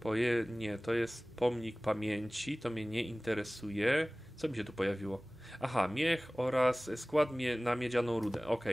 Poje... Nie, to jest pomnik pamięci. To mnie nie interesuje. Co mi się tu pojawiło? Aha, miech oraz skład mie na miedzianą rudę. Ok.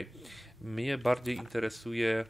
Mnie bardziej interesuje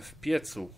w piecu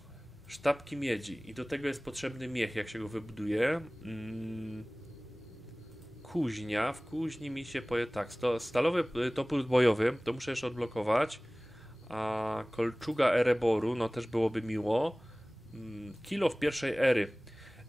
sztabki miedzi i do tego jest potrzebny miech, jak się go wybuduje. Mm, kuźnia, w kuźni mi się poje tak, stalowy e, topór bojowy, to muszę jeszcze odblokować. A kolczuga Ereboru, no też byłoby miło. Mm, kilo w pierwszej ery.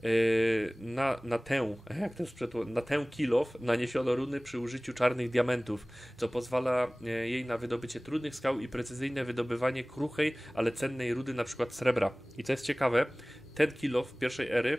Yy, na, na tę, jak to jest na tę kilof naniesiono runy przy użyciu czarnych diamentów, co pozwala yy, jej na wydobycie trudnych skał i precyzyjne wydobywanie kruchej, ale cennej rudy, na przykład srebra. I co jest ciekawe, ten kilof pierwszej ery,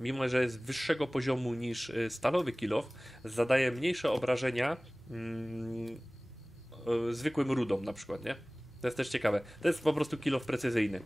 mimo że jest wyższego poziomu niż yy, stalowy kilof, zadaje mniejsze obrażenia yy, zwykłym rudom na przykład, nie? To jest też ciekawe. To jest po prostu kilof precyzyjny.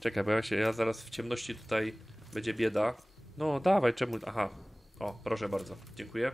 Czekaj, bo ja się, ja zaraz w ciemności tutaj będzie bieda. No, dawaj, czemu? Aha. O, proszę bardzo. Dziękuję.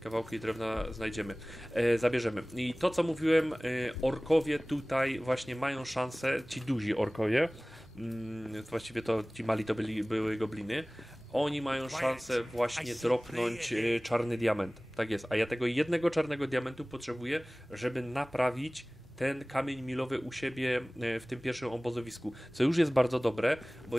Kawałki drewna znajdziemy. E, zabierzemy. I to, co mówiłem, e, orkowie tutaj właśnie mają szansę, ci duzi orkowie, mm, właściwie to ci mali to byli, były gobliny, oni mają szansę właśnie dropnąć e, czarny diament. Tak jest. A ja tego jednego czarnego diamentu potrzebuję, żeby naprawić ten kamień milowy u siebie e, w tym pierwszym obozowisku, co już jest bardzo dobre, bo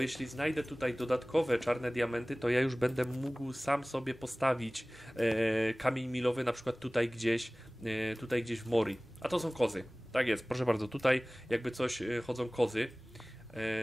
jeśli znajdę tutaj dodatkowe czarne diamenty, to ja już będę mógł sam sobie postawić e, kamień milowy na przykład tutaj gdzieś, e, tutaj gdzieś w Mori. A to są kozy. Tak jest, proszę bardzo, tutaj jakby coś chodzą kozy.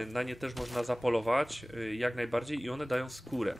Na nie też można zapolować jak najbardziej i one dają skórę.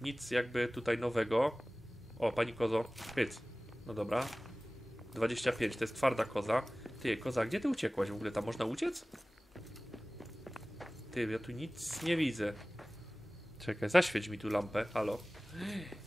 Nic jakby tutaj nowego. O, pani kozo, pyc. No dobra. 25, to jest twarda koza. Ty, koza, gdzie ty uciekłaś w ogóle? Tam można uciec? Ty, ja tu nic nie widzę. Czekaj, zaświeć mi tu lampę, halo.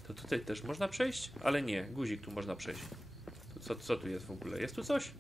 To tutaj też można przejść? Ale nie, guzik tu można przejść. Co, co tu jest w ogóle? Jest tu coś?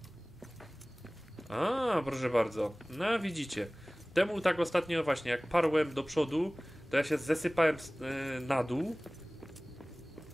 A, proszę bardzo. No, widzicie. Temu tak ostatnio właśnie, jak parłem do przodu, to ja się zesypałem yy, na dół.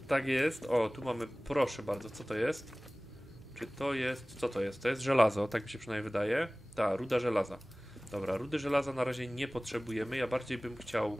Tak jest. O, tu mamy, proszę bardzo, co to jest? Czy to jest, co to jest? To jest żelazo, tak mi się przynajmniej wydaje. Ta, ruda żelaza. Dobra, rudy żelaza na razie nie potrzebujemy. Ja bardziej bym chciał...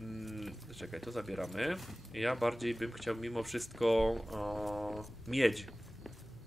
Mm, czekaj, to zabieramy. Ja bardziej bym chciał mimo wszystko o, miedź.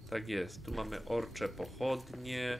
Tak jest. Tu mamy orcze pochodnie.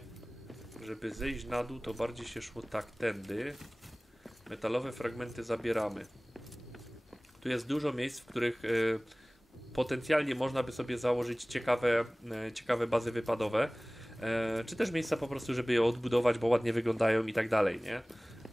Żeby zejść na dół, to bardziej się szło tak tędy. Metalowe fragmenty zabieramy. Tu jest dużo miejsc, w których... Yy, potencjalnie można by sobie założyć ciekawe, e, ciekawe bazy wypadowe, e, czy też miejsca po prostu, żeby je odbudować, bo ładnie wyglądają i tak dalej, nie?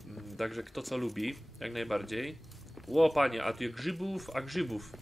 Mm, także kto co lubi, jak najbardziej. Ło, panie, a tu grzybów, a grzybów.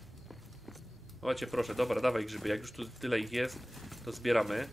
Macie, proszę, dobra, dawaj grzyby. Jak już tu tyle ich jest, to zbieramy.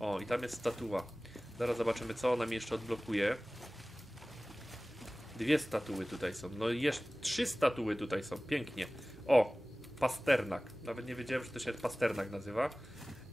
O, i tam jest statua. Zaraz zobaczymy, co ona mi jeszcze odblokuje. Dwie statuły tutaj są. No jeszcze trzy statuły tutaj są. Pięknie. O, pasternak. Nawet nie wiedziałem, że to się pasternak nazywa.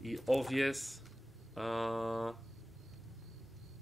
I owies. A,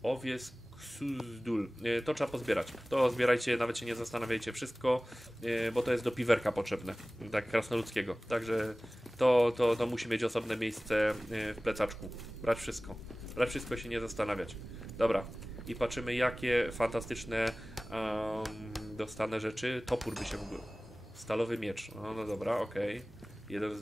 owies Ksuzdul. E, to trzeba pozbierać. To zbierajcie, nawet się nie zastanawiajcie wszystko, e, bo to jest do piwerka potrzebne, tak krasnoludzkiego. Także to, to, to musi mieć osobne miejsce e, w plecaczku. Brać wszystko. Brać wszystko się nie zastanawiać. Dobra. I patrzymy, jakie fantastyczne um, dostanę rzeczy. Topór by się mógł Stalowy miecz. No, no dobra, okej. Jeden z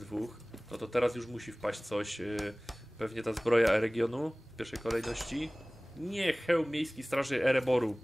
dwóch. No to teraz już musi wpaść coś. Yy, pewnie ta zbroja Eregionu w pierwszej kolejności. Nie, hełm miejski straży Ereboru.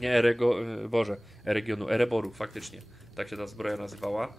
Nie, Erego... Yy, Boże, Eregionu, Ereboru, faktycznie. Tak się ta zbroja nazywała.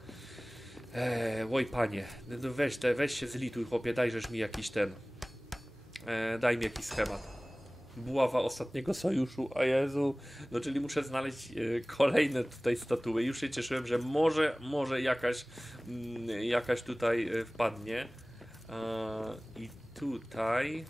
Eee, oj panie, no weź, weź się zlituj chłopie, dajżesz mi jakiś ten... Eee, daj mi jakiś schemat. Buława ostatniego sojuszu, a Jezu. No czyli muszę znaleźć e, kolejne tutaj statuły. Już się cieszyłem, że może, może jakaś, mm, jakaś tutaj e, wpadnie. I tutaj...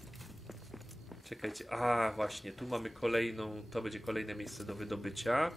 Czekajcie, a właśnie, tu mamy kolejną, to będzie kolejne miejsce do wydobycia.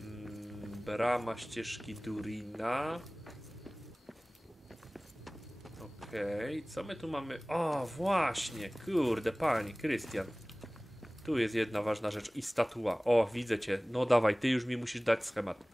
Mm, Brama ścieżki Durina. Okej, co my tu mamy? O, właśnie, kurde, pani, Krystian. Tu jest jedna ważna rzecz i statua. O, widzę cię. No dawaj, ty już mi musisz dać schemat.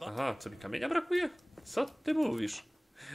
Aha, co mi kamienia brakuje? Co ty mówisz?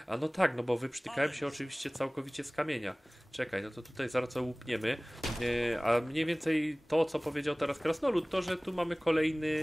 A no tak, no bo wyprztykałem się oczywiście całkowicie z kamienia. Czekaj, no to tutaj zaraz co łupniemy. Yy, a mniej więcej to, co powiedział teraz Krasnolud, to, że tu mamy kolejny...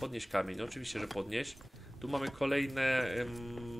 Podnieś kamień, no oczywiście, że podnieś. Tu mamy kolejne... ym,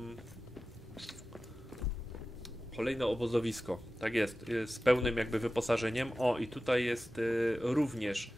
Kolejne obozowisko. Tak jest, y, z pełnym jakby wyposażeniem. O, i tutaj jest y, również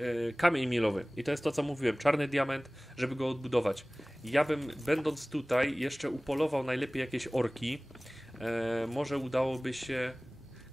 y, kamień milowy. I to jest to, co mówiłem, czarny diament, żeby go odbudować. Ja bym, będąc tutaj, jeszcze upolował najlepiej jakieś orki. E, może udałoby się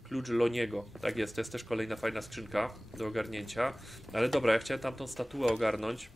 klucz Loniego. Tak jest, to jest też kolejna fajna skrzynka do ogarnięcia. Ale dobra, ja chciałem tamtą statuę ogarnąć.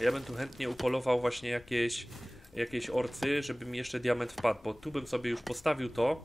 Ja bym tu chętnie upolował właśnie jakieś, jakieś orcy, żeby mi jeszcze diament wpadł, bo tu bym sobie już postawił to,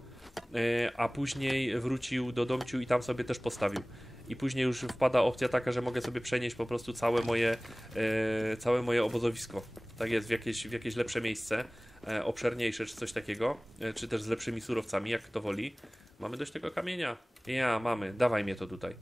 e, a później wrócił do domciu i tam sobie też postawił. I później już wpada opcja taka, że mogę sobie przenieść po prostu całe moje, e, całe moje obozowisko. Tak jest, w jakieś, w jakieś lepsze miejsce, e, obszerniejsze czy coś takiego, czy też z lepszymi surowcami, jak kto woli. Mamy dość tego kamienia? Ja, mamy. Dawaj mnie to tutaj.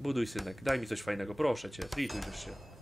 Buduj, synek. Daj mi coś fajnego, proszę cię. Zlituj się.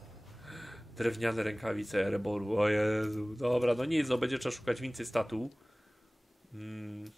Drewniane rękawice Ereboru. O Jezu. Dobra, no nic, no będzie trzeba szukać więcej statuł. Mm.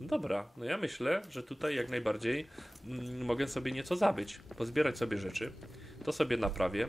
Dobra, no ja myślę, że tutaj jak najbardziej mm, mogę sobie nieco zabyć, pozbierać sobie rzeczy. To sobie naprawię.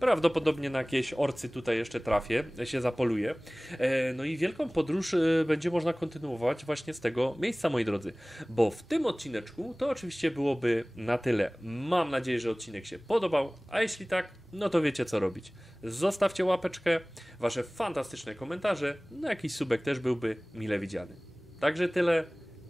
Prawdopodobnie na jakieś orcy tutaj jeszcze trafię, się zapoluję. E, no i wielką podróż e, będzie można kontynuować właśnie z tego miejsca, moi drodzy. Bo w tym odcineczku to oczywiście byłoby na tyle. Mam nadzieję, że odcinek się podobał, a jeśli tak, no to wiecie co robić. Zostawcie łapeczkę, wasze fantastyczne komentarze, no jakiś subek też byłby mile widziany. Także tyle,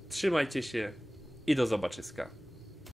trzymajcie się i do zobaczyska.